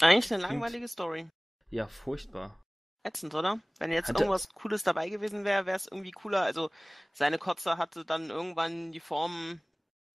Eigentlich eine langweilige Story. Ja, furchtbar. Ätzend, oder? Wenn jetzt Hat er- irgendwas Cooles dabei gewesen wäre, wäre es irgendwie cooler. Also seine Kotze hatte dann irgendwann die Form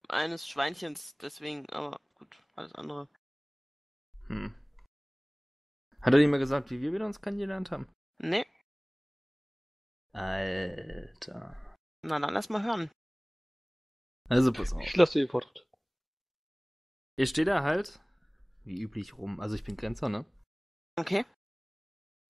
eines Schweinchens, deswegen, aber gut, alles andere. Hm. Hat er dir mal gesagt, wie wir wieder uns kennengelernt haben? Nee, Alter. na dann lass mal hören. Also pass auf. Ich lasse dir den Vortritt. Ich stehe da halt, wie üblich, rum. Also ich bin Grenzer, ne? Okay.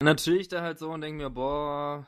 Und dann chill ich da halt so und denke mir, boah,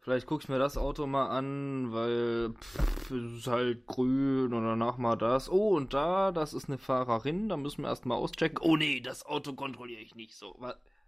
vielleicht gucke ich mir das Auto mal an, weil pff, es ist halt grün und danach mal das. Oh, und da, das ist eine Fahrerin, da müssen wir erstmal auschecken. Oh nee, das Auto kontrolliere ich nicht so.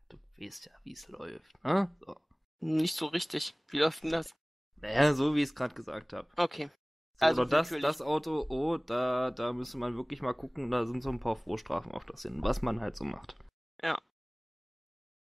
Du weißt ja, wie es läuft, ne? So. Nicht so richtig. Wie läuft denn das? Naja, so wie ich es gerade gesagt habe. Okay. So, Also oder das, das Auto, oh, da, da müsste man wirklich mal gucken, da sind so ein paar Vorstrafen auf das hin, was man halt so macht. Ja.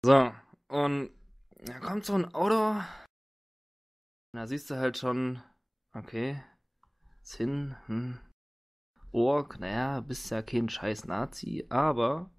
So, und da kommt so ein Auto, da siehst du halt schon, okay, ist hin, hm, Ork, naja, bist ja kein scheiß Nazi, aber,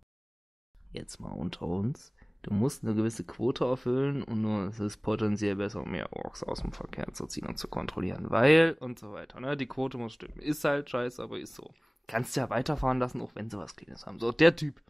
jetzt mal unter uns, du musst eine gewisse Quote erfüllen und nur es ist potenziell besser, mehr Orks aus dem Verkehr zu ziehen und zu kontrollieren, weil und so weiter. Ne? Die Quote muss stimmen. Ist halt scheiße, aber ist so. Kannst ja weiterfahren lassen, auch wenn sie was Kleines haben. So, der Typ.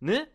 Ne?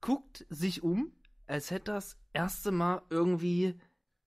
Guckt sich um, als hätte das erste Mal irgendwie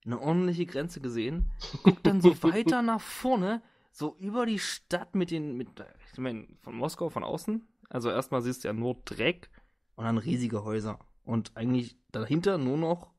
eine ordentliche Grenze gesehen. Guckt dann so weiter nach vorne, so über die Stadt mit den, mit, ich meine, von Moskau von außen. Also erstmal siehst du ja nur Dreck und dann riesige Häuser. Und eigentlich dahinter nur noch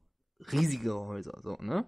riesige Häuser, so, ne?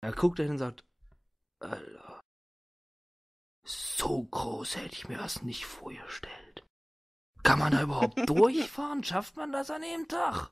Er guckt dahin und sagt, Alter, so groß hätte ich mir das nicht vorgestellt. Kann man da überhaupt durchfahren? Schafft man das an dem Tag?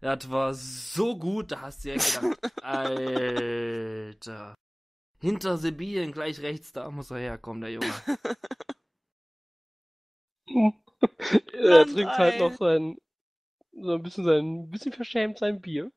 Das war so gut, da hast du ja gedacht, Alter. Hinter Sibirien, gleich rechts, da muss er herkommen, der Junge. er trinkt halt noch sein, so ein bisschen sein, ein bisschen verschämt sein Bier.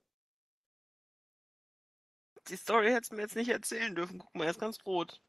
Die Story hättest du mir jetzt nicht erzählen dürfen. Guck mal, er ist ganz rot.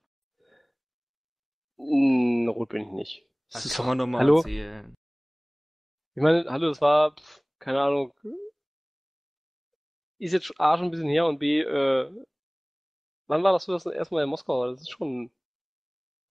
Mm, rot bin ich nicht. Das kann man doch mal hallo? erzählen. Ich meine, hallo, das war, pf, keine Ahnung, ist jetzt A schon ein bisschen her und B, äh, wann war das so, dass das erste Mal in Moskau war? Das ist schon,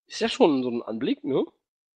ist ja schon so ein Anblick, ne?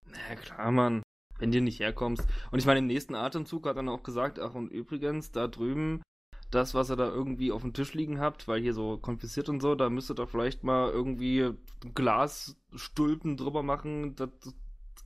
Na klar, Mann. Wenn du nicht herkommst. Und ich meine, im nächsten Atemzug hat er dann auch gesagt, ach und übrigens, da drüben, das, was ihr da irgendwie auf dem Tisch liegen habt, weil hier so konfisziert und so, da müsstet ihr vielleicht mal irgendwie Glasstulpen drüber machen, das ist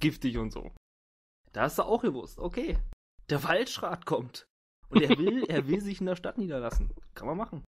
giftig und so. Da hast du auch gewusst, okay, der Waldschrat kommt. Und er will, er will sich in der Stadt niederlassen. Kann man machen.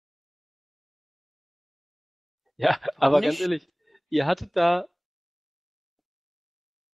Ja, aber nicht? ganz ehrlich, ihr hattet da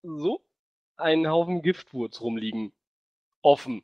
so einen Haufen Giftwurz rumliegen. Offen.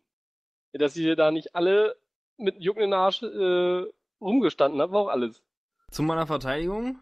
Dass ihr da nicht alle mit juckenden Arsch äh, rumgestanden habt, war auch alles. Zu meiner Verteidigung,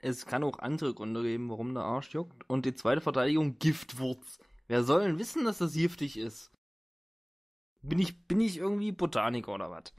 es kann auch andere Gründe geben, warum der Arsch juckt. Und die zweite Verteidigung, Giftwurz. Wer soll denn wissen, dass das giftig ist? Bin ich, bin ich irgendwie Botaniker oder was?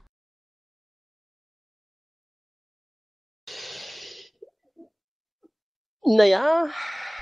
Naja,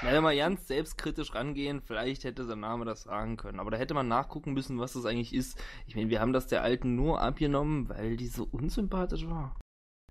Na, wenn wir ganz selbstkritisch rangehen, vielleicht hätte der Name das sagen können. Aber da hätte man nachgucken müssen, was das eigentlich ist. Ich meine, wir haben das der Alten nur abgenommen, weil die so unsympathisch war.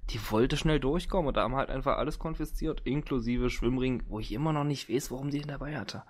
Die wollte schnell durchkommen und da haben wir halt einfach alles konfisziert, inklusive Schwimmring, wo ich immer noch nicht weiß, warum die den dabei hatte.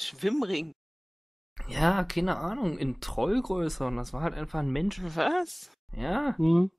Schwimmring. Ja, keine Ahnung, in Trollgröße und das war halt einfach ein Mensch. Was? Ja. hm.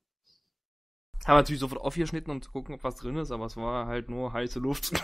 Haben natürlich sofort aufgeschnitten, um zu gucken, ob was drin ist, aber es war halt nur heiße Luft.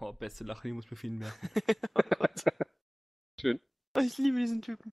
oh, beste Lache, die muss mir viel merken. schön. Oh, ich liebe diesen Typen.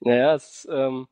Naja, es, ähm,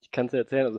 ich kann es ja erzählen, also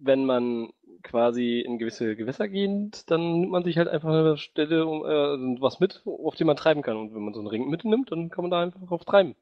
wenn man quasi in gewisse Gewässer geht, dann nimmt man sich halt einfach eine Stelle um, äh, was mit, auf die man treiben kann. Und wenn man so einen Ring mitnimmt, dann kann man da einfach drauf treiben.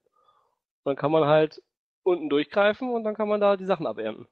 Dann kann man halt unten durchgreifen und dann kann man da die Sachen abernten.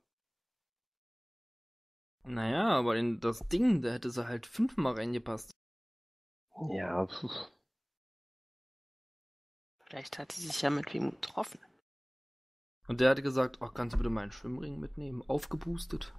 Naja, aber in das Ding, da hätte sie halt fünfmal reingepasst. Ja, pf, Vielleicht hat sie sich ja mit wem getroffen. Und der hatte gesagt, ach, kannst du bitte meinen Schwimmring mitnehmen? Aufgepustet.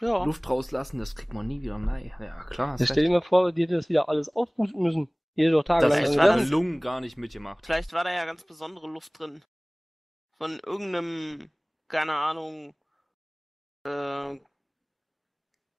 Ja. Luft rauslassen, das kriegt man nie wieder rein. Ja, klar. Jetzt stell dir mal vor, die hätte das wieder alles aufpusten müssen. Jede doch das tagelang. hat Vielleicht dran war. Lungen gar nicht mitgemacht. Vielleicht war da ja ganz besondere Luft drin. Von irgendeinem, keine Ahnung, äh,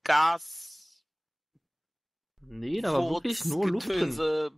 Gas. Nee, da war Furz, wirklich nur Luft drin. Wir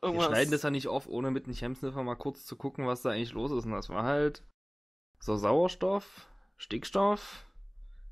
schneiden das ja nicht auf, ohne mit einem Chemsniffer mal kurz zu gucken, was da eigentlich los ist. Und das war halt so Sauerstoff, Stickstoff,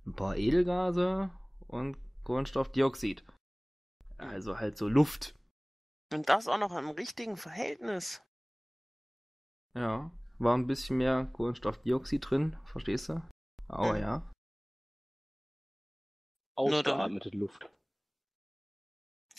ein paar Edelgase und Kohlenstoffdioxid. Also halt so Luft. Und das auch noch im richtigen Verhältnis. Ja, war ein bisschen mehr Kohlenstoffdioxid drin, verstehst du? Aber Mhm. ja. Ausgeatmete Luft.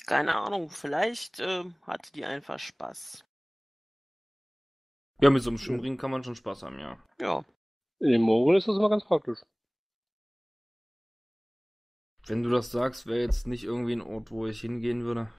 Keine Ahnung, vielleicht äh, hatte die einfach Spaß. Ja, mit so einem Schwimmring kann man schon Spaß haben, ja. Ja. In den Mooren ist das immer ganz praktisch. Wenn du das sagst, wäre jetzt nicht irgendwie ein Ort, wo ich hingehen würde.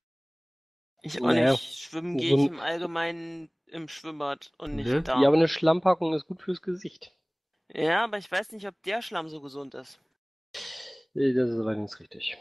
Ich auch Naja, nicht. Schwimmen gehe ich im Allgemeinen im Schwimmbad und nicht Ne? da. Ja, aber eine Schlammpackung ist gut fürs Gesicht. Ja, aber ich weiß nicht, ob der Schlamm so gesund ist. Nee, Das ist allerdings richtig.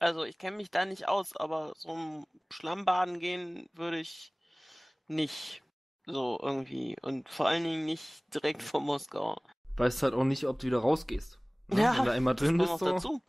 Also ich kenne mich da nicht aus, aber so ein Schlammbaden gehen würde ich nicht so irgendwie. Und vor allen Dingen nicht direkt vor Moskau. Weißt halt auch nicht, ob du wieder rausgehst. Ne? Ja, Wenn du einmal das drin kommt bist, noch so. dazu.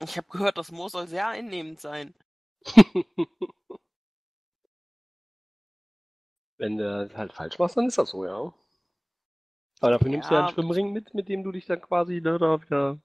Ich habe gehört, das Moor soll sehr einnehmend sein. Wenn du das halt falsch machst, dann ist das so, ja. Aber dafür nimmst du ja einen Schwimmring mit, mit dem du dich dann quasi da, da wieder.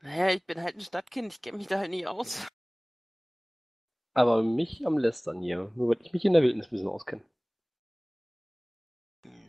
Naja, ich bin halt ein Stadtkind, ich kenne mich da halt nicht aus. Aber mich am Lästern hier. Nur weil ich mich in der Wildnis ein bisschen auskenne.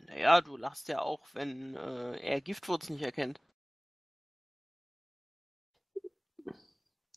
Naja, du lachst ja auch, wenn äh, er Giftwurz nicht erkennt.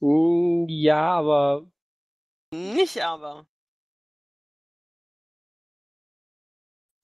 Mm, Ja, aber Nicht aber.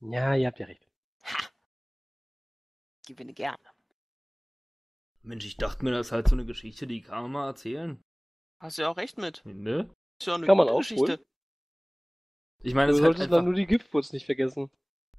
ja, ihr habt ja recht. Ich gewinne gerne. Mensch, ich dachte mir, das ist halt so eine Geschichte, die kann man mal erzählen. Hast du ja auch recht mit. Ne? Ist ja auch eine Kann man gute aufholen. Geschichte. Ich meine, Du halt solltest dann einfach... nur die Giftwurz nicht vergessen.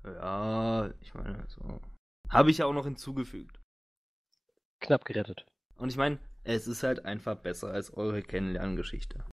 Ja, ich meine, so. Habe ich ja auch noch hinzugefügt. Knapp gerettet. Und ich meine, es ist halt einfach besser als eure Kennenlerngeschichte.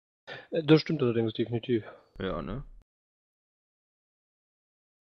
Äh, Das stimmt allerdings definitiv. Ja, ne?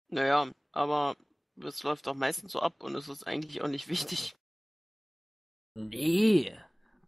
Naja, aber es läuft auch meistens so ab und es ist eigentlich auch nicht wichtig. Nee.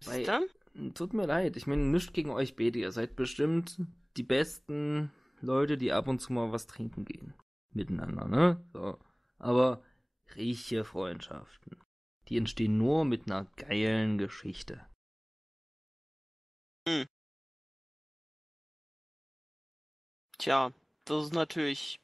Was ist dann? Tut mir leid, ich meine, nichts gegen euch beide. Ihr seid bestimmt die besten Leute, die ab und zu mal was trinken gehen. Miteinander, ne? So. Aber rieche Freundschaften. Die entstehen nur mit einer geilen Geschichte. Tja, das ist natürlich.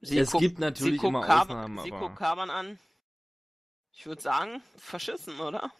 Sie es gibt natürlich sie immer Kaban, Ausnahmen, Sie aber... guckt Kaban an. Ich würde sagen, verschissen, oder?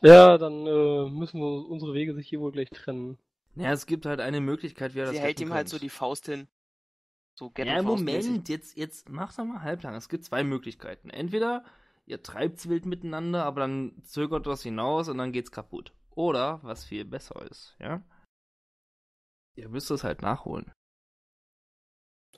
Ja, dann äh, müssen wir unsere Wege sich hier wohl gleich trennen. Ja, es gibt halt eine Möglichkeit, wie ihr das Sie hält ihm halt könnt. so die Faust hin. So ghetto Ja, Moment, jetzt, jetzt mach doch mal halblang. Es gibt zwei Möglichkeiten. Entweder ihr treibt's wild miteinander, aber dann zögert das hinaus und dann geht's kaputt. Oder, was viel besser ist, ja? Ihr müsst es halt nachholen.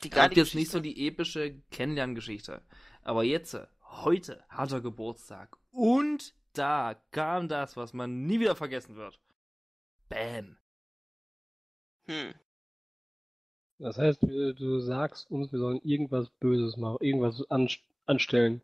Die Ihr habt jetzt nicht so die epische Kennenlerngeschichte. Aber jetzt, heute, hat er Geburtstag. Und da kam das, was man nie wieder vergessen wird. Bam. Hm. Das heißt, du sagst uns, wir sollen irgendwas Böses machen, irgendwas an, anstellen.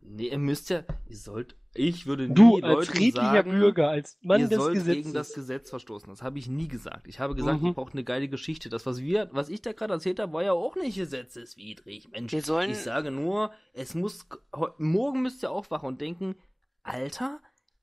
Nee, ihr müsst ja, ihr sollt, ich würde nie Du als friedlicher sagen, Bürger, als Mann ihr des sollt Gesetzes. gegen das Gesetz verstoßen. Das habe ich nie gesagt. Ich habe gesagt, Mhm. ihr braucht eine geile Geschichte. Das, was wir, was ich da gerade erzählt habe, war ja auch nicht gesetzeswidrig. Mensch, Wir sollen- ich sage nur, es muss, morgen müsst ihr aufwachen und denken, Alter,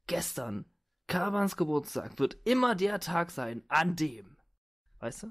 gestern, Kabans Geburtstag wird immer der Tag sein, an dem. Weißt du?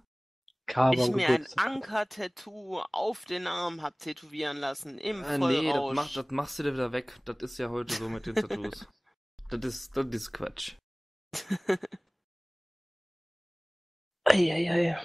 Carbon Ich mir ein. Anker-Tattoo auf den Arm hab tätowieren lassen. Im Äh, nee, das, mach, das machst du dir wieder weg. Das ist ja heute so mit den Tattoos. das ist, das ist Quatsch. Eieiei.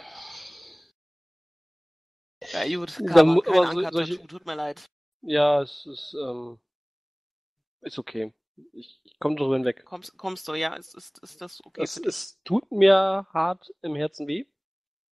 ja, gut, mu- kein Anker-Tattoo, solche- tut mir leid. Ja, es ist, ähm, ist okay. Ich, ich komme drüber hinweg. Kommst, kommst du, ja, ist, ist, ist das okay Es, es tut mir hart im Herzen weh.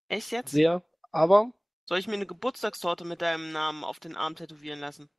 Echt jetzt? Sehr. Aber Soll ich mir eine Geburtstagstorte mit deinem Namen auf den Arm tätowieren lassen?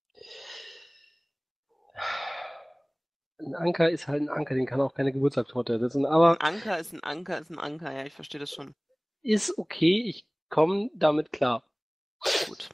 ein Anker ist halt ein Anker, den kann auch keine Geburtstagstorte ersetzen. Aber Ein Anker ist ein Anker, ist ein Anker, ja, ich verstehe das schon. ist okay, ich komme damit klar. Gut.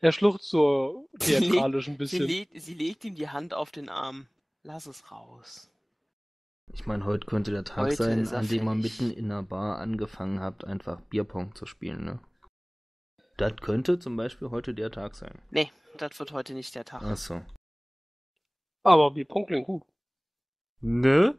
Er schluchzt so Sie theatralisch ein Sie, bisschen. legt, sie legt ihm die Hand auf den Arm. Lass es raus. Ich meine, heute könnte der Tag Heute sein, an dem ihr fällig. mitten in einer Bar angefangen habt, einfach Bierpong zu spielen, ne? Das könnte zum Beispiel heute der Tag sein. Nee, das wird heute nicht der Tag. Achso. Aber wir Pong klingt gut. Ne?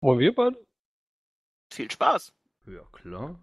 Wollen wir beide? Viel Spaß. Ja, klar.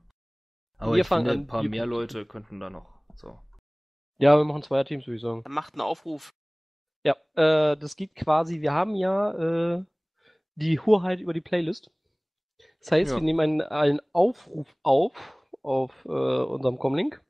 Aber Wir ich fangen finde, an, ein paar Bierpong mehr Leute könnten da noch. So. Ja, wir machen zwei Teams, würde ich sagen. Er macht einen Aufruf. Ja, äh, das geht quasi, wir haben ja äh, die Hoheit über die Playlist. Das heißt, Ja. wir nehmen einen, einen Aufruf auf, auf äh, unserem Comlink,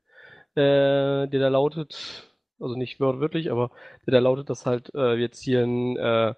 äh, der da lautet, also nicht wörtlich, aber der da lautet, dass halt äh, jetzt hier ein äh,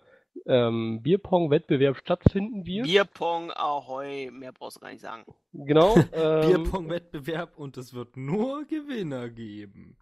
ähm, Bierpong-Wettbewerb stattfinden wird. Bierpong, Ahoi, mehr brauchst du gar nicht sagen. Genau. Ähm, Bierpong-Wettbewerb und es wird nur Gewinner geben.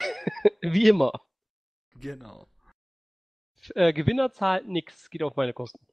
Wie immer. Genau. Äh, Gewinner zahlt nix, geht auf meine Kosten.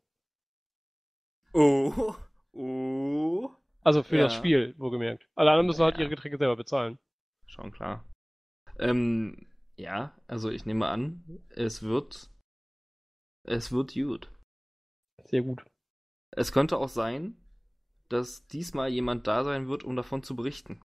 Oh. Oh. Also für Ja. das Spiel, wohlgemerkt. Alle anderen müssen halt Ja. ihre Getränke selber bezahlen. Schon klar. Ähm, ja, also ich nehme an, es wird. Es wird gut. Sehr gut. Es könnte auch sein, dass diesmal jemand da sein wird, um davon zu berichten.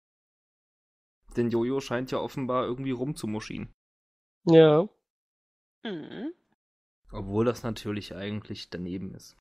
Denn Jojo scheint ja offenbar irgendwie rumzumuschien. Ja. Mhm. Obwohl das natürlich eigentlich daneben ist.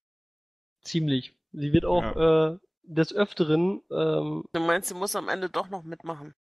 Ziemlich. Sie wird auch äh, des Öfteren, ähm, Du meinst, sie muss am Ende doch noch mitmachen.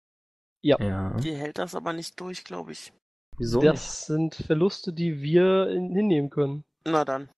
Ja. Die hält das aber nicht durch, glaube ich. Wieso das sind Verluste, die wir in, hinnehmen können. Na dann. nicht?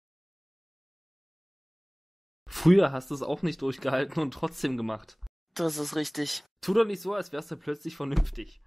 Früher hast du es auch nicht durchgehalten und trotzdem gemacht. Das ist richtig. Tu doch nicht so, als wärst du plötzlich vernünftig.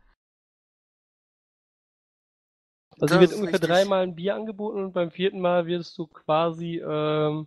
Also wird ungefähr richtig. dreimal ein Bier angeboten und beim vierten Mal wirst du quasi, ähm,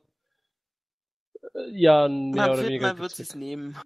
äh, ja, mehr am vierten weniger Mal wird es nehmen.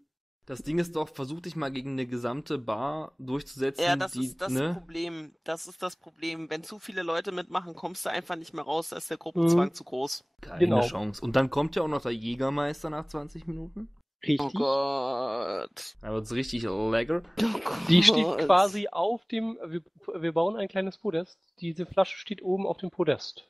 Das Ding ist doch, versuch dich mal gegen eine gesamte Bar durchzusetzen. Ja, das die, ist das ne? Problem. Das ist das Problem. Wenn zu viele Leute mitmachen, kommst du einfach nicht mehr raus. Da ist der Gruppenzwang Mhm. zu groß. Keine Genau. Chance. Und dann kommt ja auch noch der Jägermeister nach 20 Minuten. Richtig. Oh Gott. Da wird's richtig lecker. Oh. Die steht quasi auf dem, wir, wir bauen ein kleines Podest. Diese Flasche steht oben auf dem Podest.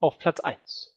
Auf Platz 1.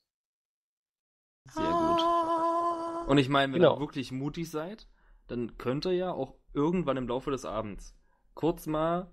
Sehr gut. Und ich meine, wenn Genau. ihr wirklich mutig seid, dann könnt ihr ja auch irgendwann im Laufe des Abends kurz mal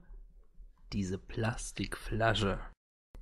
diese Plastikflasche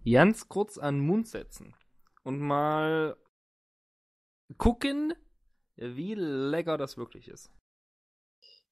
ganz kurz an den Mund setzen und mal gucken, wie lecker das wirklich ist.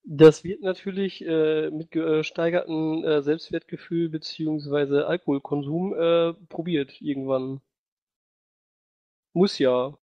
Das wird natürlich äh, mit gesteigertem äh, Selbstwertgefühl beziehungsweise Alkoholkonsum äh, probiert irgendwann. Muss ja.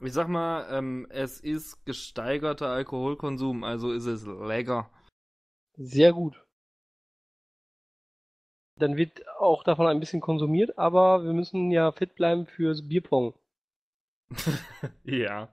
Ich sag mal, ähm, es ist gesteigerter Alkoholkonsum, also ist es lecker. Sehr gut. Dann wird auch davon ein bisschen konsumiert, aber wir müssen ja fit bleiben fürs Bierpong. ja.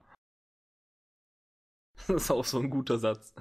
Das ist auch so ein guter Satz.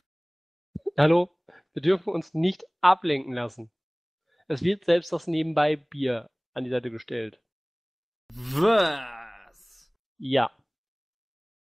Hallo, wir dürfen uns nicht ablenken lassen. Es wird selbst das nebenbei Bier an die Seite gestellt. Was? Ja.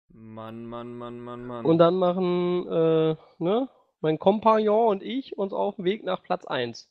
Mann, Mann, Mann, Mann, Mann. Und dann machen äh, ne, mein Kompagnon und ich uns auf den Weg nach Platz 1.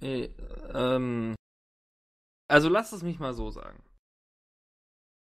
Ey, ähm, also lass es mich mal so sagen.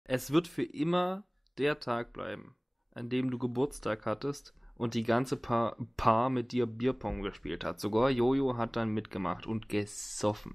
Es wird für immer der Tag bleiben, an dem du Geburtstag hattest und die ganze Paar, Paar mit dir Bierpong gespielt hat. Sogar Jojo hat dann mitgemacht und gesoffen.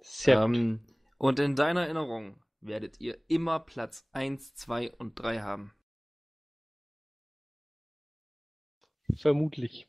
Sehr gut. ähm, und in deiner Erinnerung werdet ihr immer Platz 1, 2 und 3 haben. Vermutlich.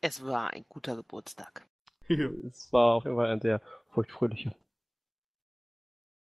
Es war ein guter Geburtstag. Es war auf jeden Fall ein sehr feuchtfröhlicher.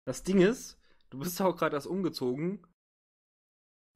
Das Ding ist, du bist auch gerade erst umgezogen.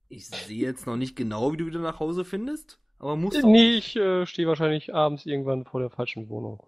Ich sehe jetzt noch nicht genau, wie du wieder nach Hause findest, aber musst du auch Nee, ich äh, stehe wahrscheinlich abends irgendwann vor der falschen Wohnung.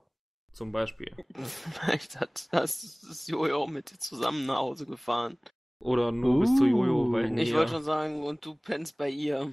zum Beispiel. Vielleicht hat das, das Jojo mit dir zusammen nach Hause gefahren. Oder nur bis zu Jojo, Uh. weil Ich wollte schon sagen, und du pennst bei ihr.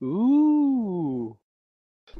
Uh.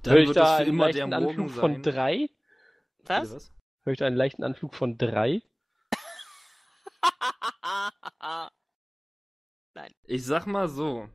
Dann Hör ich wird da das für einen immer der leichten Morgen Anflug von sein. drei? Was? Hör ich da einen leichten Anflug von drei? Ich sag mal so.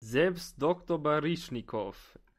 Selbst Dr. Barischnikow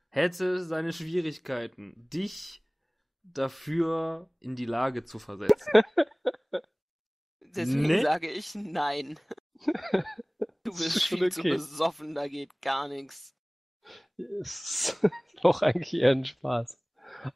hätte seine Schwierigkeiten, dich dafür in die Lage zu versetzen. Deswegen Nee. sage ich nein. Du Ist bist schon viel zu okay. besoffen, da geht gar nichts. Ist doch eigentlich eher ein Spaß.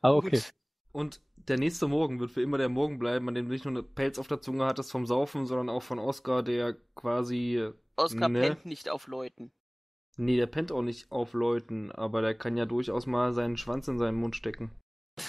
Aber okay. Gut. Und der nächste Morgen wird für immer der Morgen bleiben, an dem du nicht nur eine Pelz auf der Zunge hattest vom Saufen, sondern auch von Oscar, der quasi. Oskar Ne. pennt nicht auf Leuten. Nee, der pennt auch nicht auf Leuten, aber der kann ja durchaus mal seinen Schwanz in seinen Mund stecken.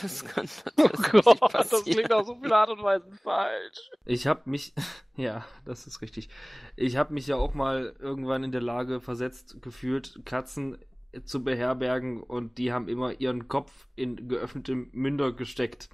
Das kann Oh tatsächlich Gott, das klingt auf so viele Art und Weisen falsch. Ich hab mich, ja, das ist richtig. Ich hab mich ja auch mal irgendwann in der Lage versetzt gefühlt, Katzen zu beherbergen und die haben immer ihren Kopf in geöffnete Münder gesteckt.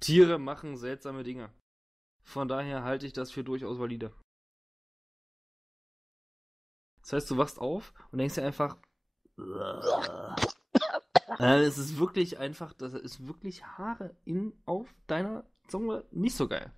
Tiere machen seltsame Dinge. Von daher halte ich das für durchaus valide. Das heißt, du wachst auf und denkst dir einfach, Äh, es ist wirklich einfach, das ist wirklich Haare in, auf deiner Zunge nicht so geil.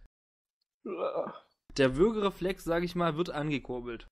Der Würgereflex, sag ich mal, wird angekurbelt.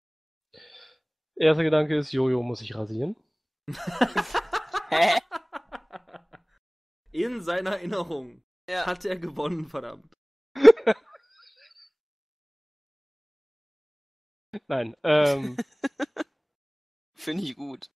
Erster Gedanke ist, Jojo muss ich rasieren. Hä? In seiner Erinnerung Ja. hat er gewonnen, verdammt. Nein, ähm, Finde ich gut.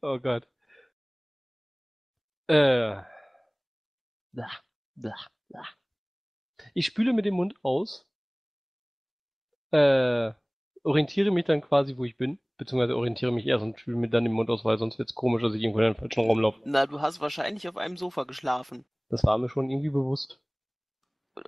oh Gott. Äh. Da, da, da. Ich spüle mit dem Mund aus. Äh, orientiere mich dann quasi, wo ich bin. Beziehungsweise orientiere mich erst und spüle mir dann den Mund aus, weil sonst wird's komisch, dass ich irgendwo in den falschen Raum laufe. Na, du hast wahrscheinlich auf einem Sofa geschlafen. Das war mir schon irgendwie bewusst.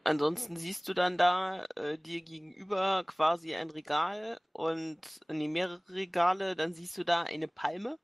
Ansonsten siehst du dann da äh, dir gegenüber quasi ein Regal und nee, mehrere Regale. Dann siehst du da eine Palme.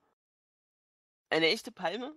Eine echte Palme.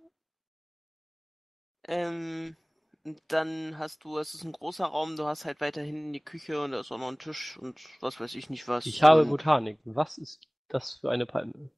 Ähm, und dann hast du, es ist ein großer Raum, du hast halt weiter hinten die Küche und da ist auch noch ein Tisch und was weiß ich nicht was. Ich habe Botanik. Was ist das für eine Palme?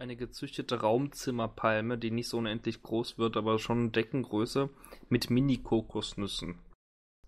Eine gezüchtete Raumzimmerpalme, die nicht so unendlich groß wird, aber schon Deckengröße, mit Mini-Kokosnüssen.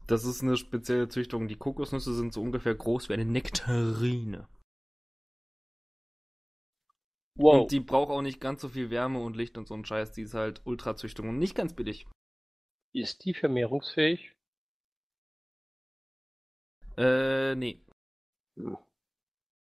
Das ist eine spezielle Züchtung. Die Kokosnüsse sind so ungefähr groß wie eine Nektarine. Wow. Und die braucht auch nicht ganz so viel Wärme und Licht und so ein Scheiß. Die ist halt Ultrazüchtung und nicht ganz billig. Ist die vermehrungsfähig? Äh, nee.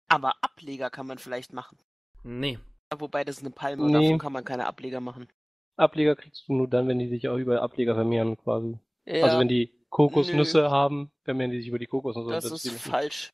Aber Ableger kann man vielleicht machen. Nee. Wobei das ist eine Palme und Nee. davon kann man keine Ableger machen. Ableger kriegst du nur dann, wenn die sich auch über Ableger vermehren, quasi. Ja, Also wenn die Kokosnüsse haben, vermehren die sich über die Kokosnüsse. das und ist falsch.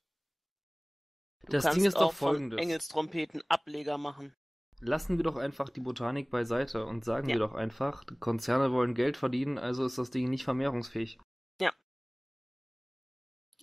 Du Das kannst Ding ist doch auch von folgendes. Engelstrompeten Ableger machen. Lassen wir doch einfach die Botanik beiseite und sagen Ja. wir doch einfach, die Konzerne wollen Geld verdienen, also ist das Ding nicht vermehrungsfähig.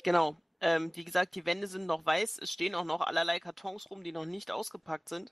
Genau. Ähm, wie gesagt, die Wände sind noch weiß. Es stehen auch noch allerlei Kartons rum, die noch nicht ausgepackt sind.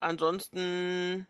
Ansonsten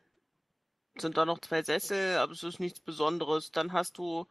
sind da noch zwei Sessel, aber es ist nichts Besonderes. Dann hast du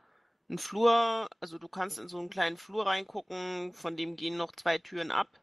einen Flur, also du kannst in so einen kleinen Flur reingucken, von dem gehen noch zwei Türen ab.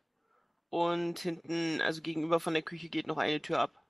Und hinten, also gegenüber von der Küche, geht noch eine Tür ab.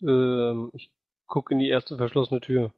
Ähm, ich gucke in die erste verschlossene Tür.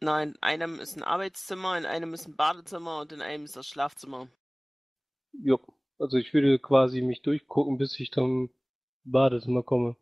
Nein, in einem ist ein Arbeitszimmer, in einem ist ein Badezimmer und in einem ist das Schlafzimmer. Jo. Also ich würde quasi mich durchgucken, bis ich zum Badezimmer komme.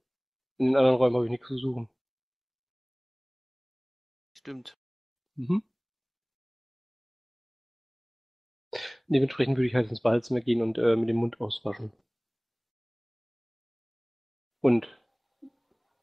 In den anderen Räumen habe ich nichts zu suchen. Stimmt. Mhm. Dementsprechend würde ich halt ins Badezimmer gehen und äh, mit dem Mund auswaschen. Und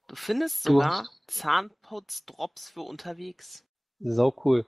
Du findest Du sogar hast- Zahnputzdrops für unterwegs. sau cool.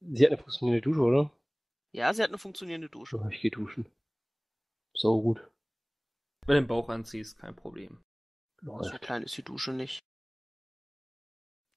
Sie hat eine funktionierende Dusche, oder? Ja, sie hat eine funktionierende Dusche. Oh, ich gehe duschen. Sau gut. Wenn du den Bauch anziehst, kein Problem. So klein ist die Dusche nicht.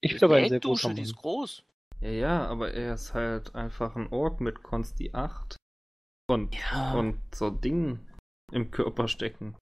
Ich aber eine ein sehr Eckdusche, die ist groß. Ja, ja, aber er ist halt einfach ein Ork mit Konsti 8 und, Ja. und so Dingen im Körper stecken.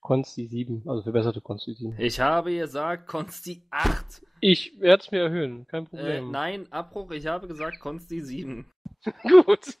Konsti 7, also verbesserte Konsti 7. Ich habe gesagt Konsti 8. Ich werde es mir erhöhen, kein Äh, Problem. nein, Abbruch, ich habe gesagt Konsti 7. Gut.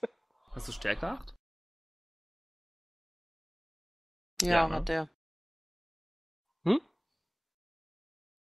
Hast du Stärke 8? Ja, Ja, ne? hat der. Hm?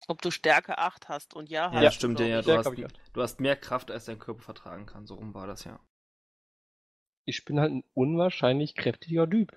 Ob du Stärke 8 hast und ja, Ja, hast du, stimmt, ja, glaub ja. ich. Du Stärke hast, hab ich du hast mehr Kraft, als dein Körper vertragen kann. So rum war das ja. Ich bin halt ein unwahrscheinlich kräftiger Typ.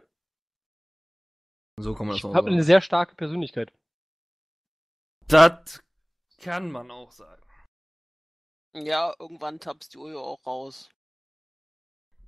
So kann man Ich das auch habe eine sagen. sehr starke Persönlichkeit. Das kann man auch sagen. Ja, irgendwann tappst die Ujo auch raus.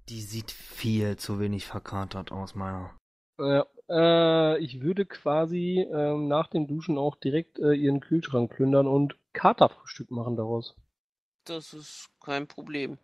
Die sieht viel zu wenig verkatert aus, meiner. Äh, äh, ich würde quasi ähm, nach dem Duschen auch direkt äh, ihren Kühlschrank plündern und Katerfrühstück machen daraus. Das ist kein Problem.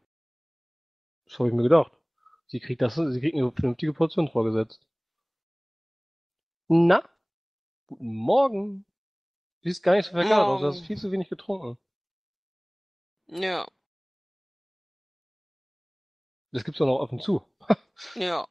Das habe ich mir gedacht. Sie kriegt das, sie kriegt eine vernünftige Portion vorgesetzt. Na? Guten Morgen. Du siehst gar nicht so verkatert aus, du hast viel zu wenig getrunken. Ja, Das gibt's doch noch offen zu. ja.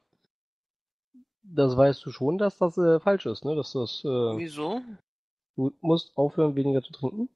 Das weißt du schon, dass das äh, falsch ist, ne? Dass das, äh, Wieso? du musst aufhören, weniger zu trinken.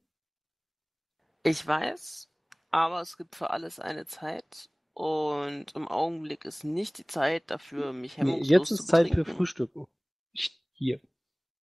Ich weiß, aber es gibt für alles eine Zeit. Und im Augenblick ist nicht die Zeit dafür, mich Nee, hemmungslos jetzt zu ist Zeit für. Frühstücken. Ich Hier,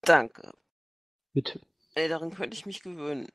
Danke. bitte. Ey, daran könnte ich mich gewöhnen.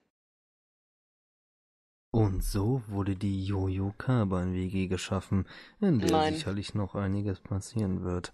Und so wurde die Jojo Carbon WG geschaffen, in der Nein. sicherlich noch einiges passieren wird.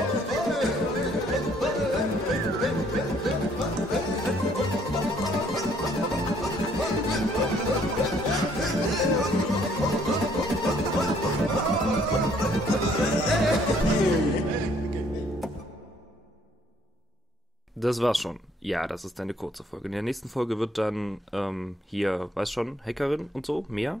Das war's schon. Ja, das ist eine kurze Folge. In der nächsten Folge wird dann ähm, hier, weiß schon, Hackerin und so, mehr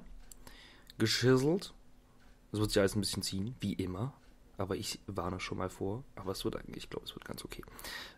geschisselt. Es wird sich alles ein bisschen ziehen, wie immer. Aber ich warne schon mal vor. Aber es wird eigentlich, ich glaube, es wird ganz okay.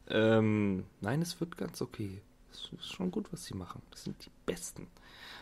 Ähm, nein, es wird ganz okay. Es ist schon gut, was sie machen. Das sind die Besten.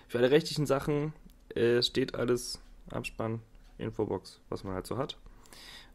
Für alle rechtlichen Sachen äh, steht alles Abspann, Infobox, was man halt so hat.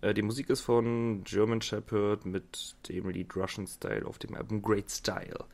Äh, die Musik ist von German Shepherd mit dem Lied Russian Style auf dem Album Great Style.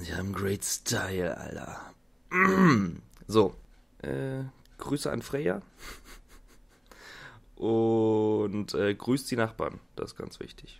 Sie haben Great Style, Alter. So, äh, Grüße an Freya. Und äh, grüßt die Nachbarn, das ist ganz wichtig.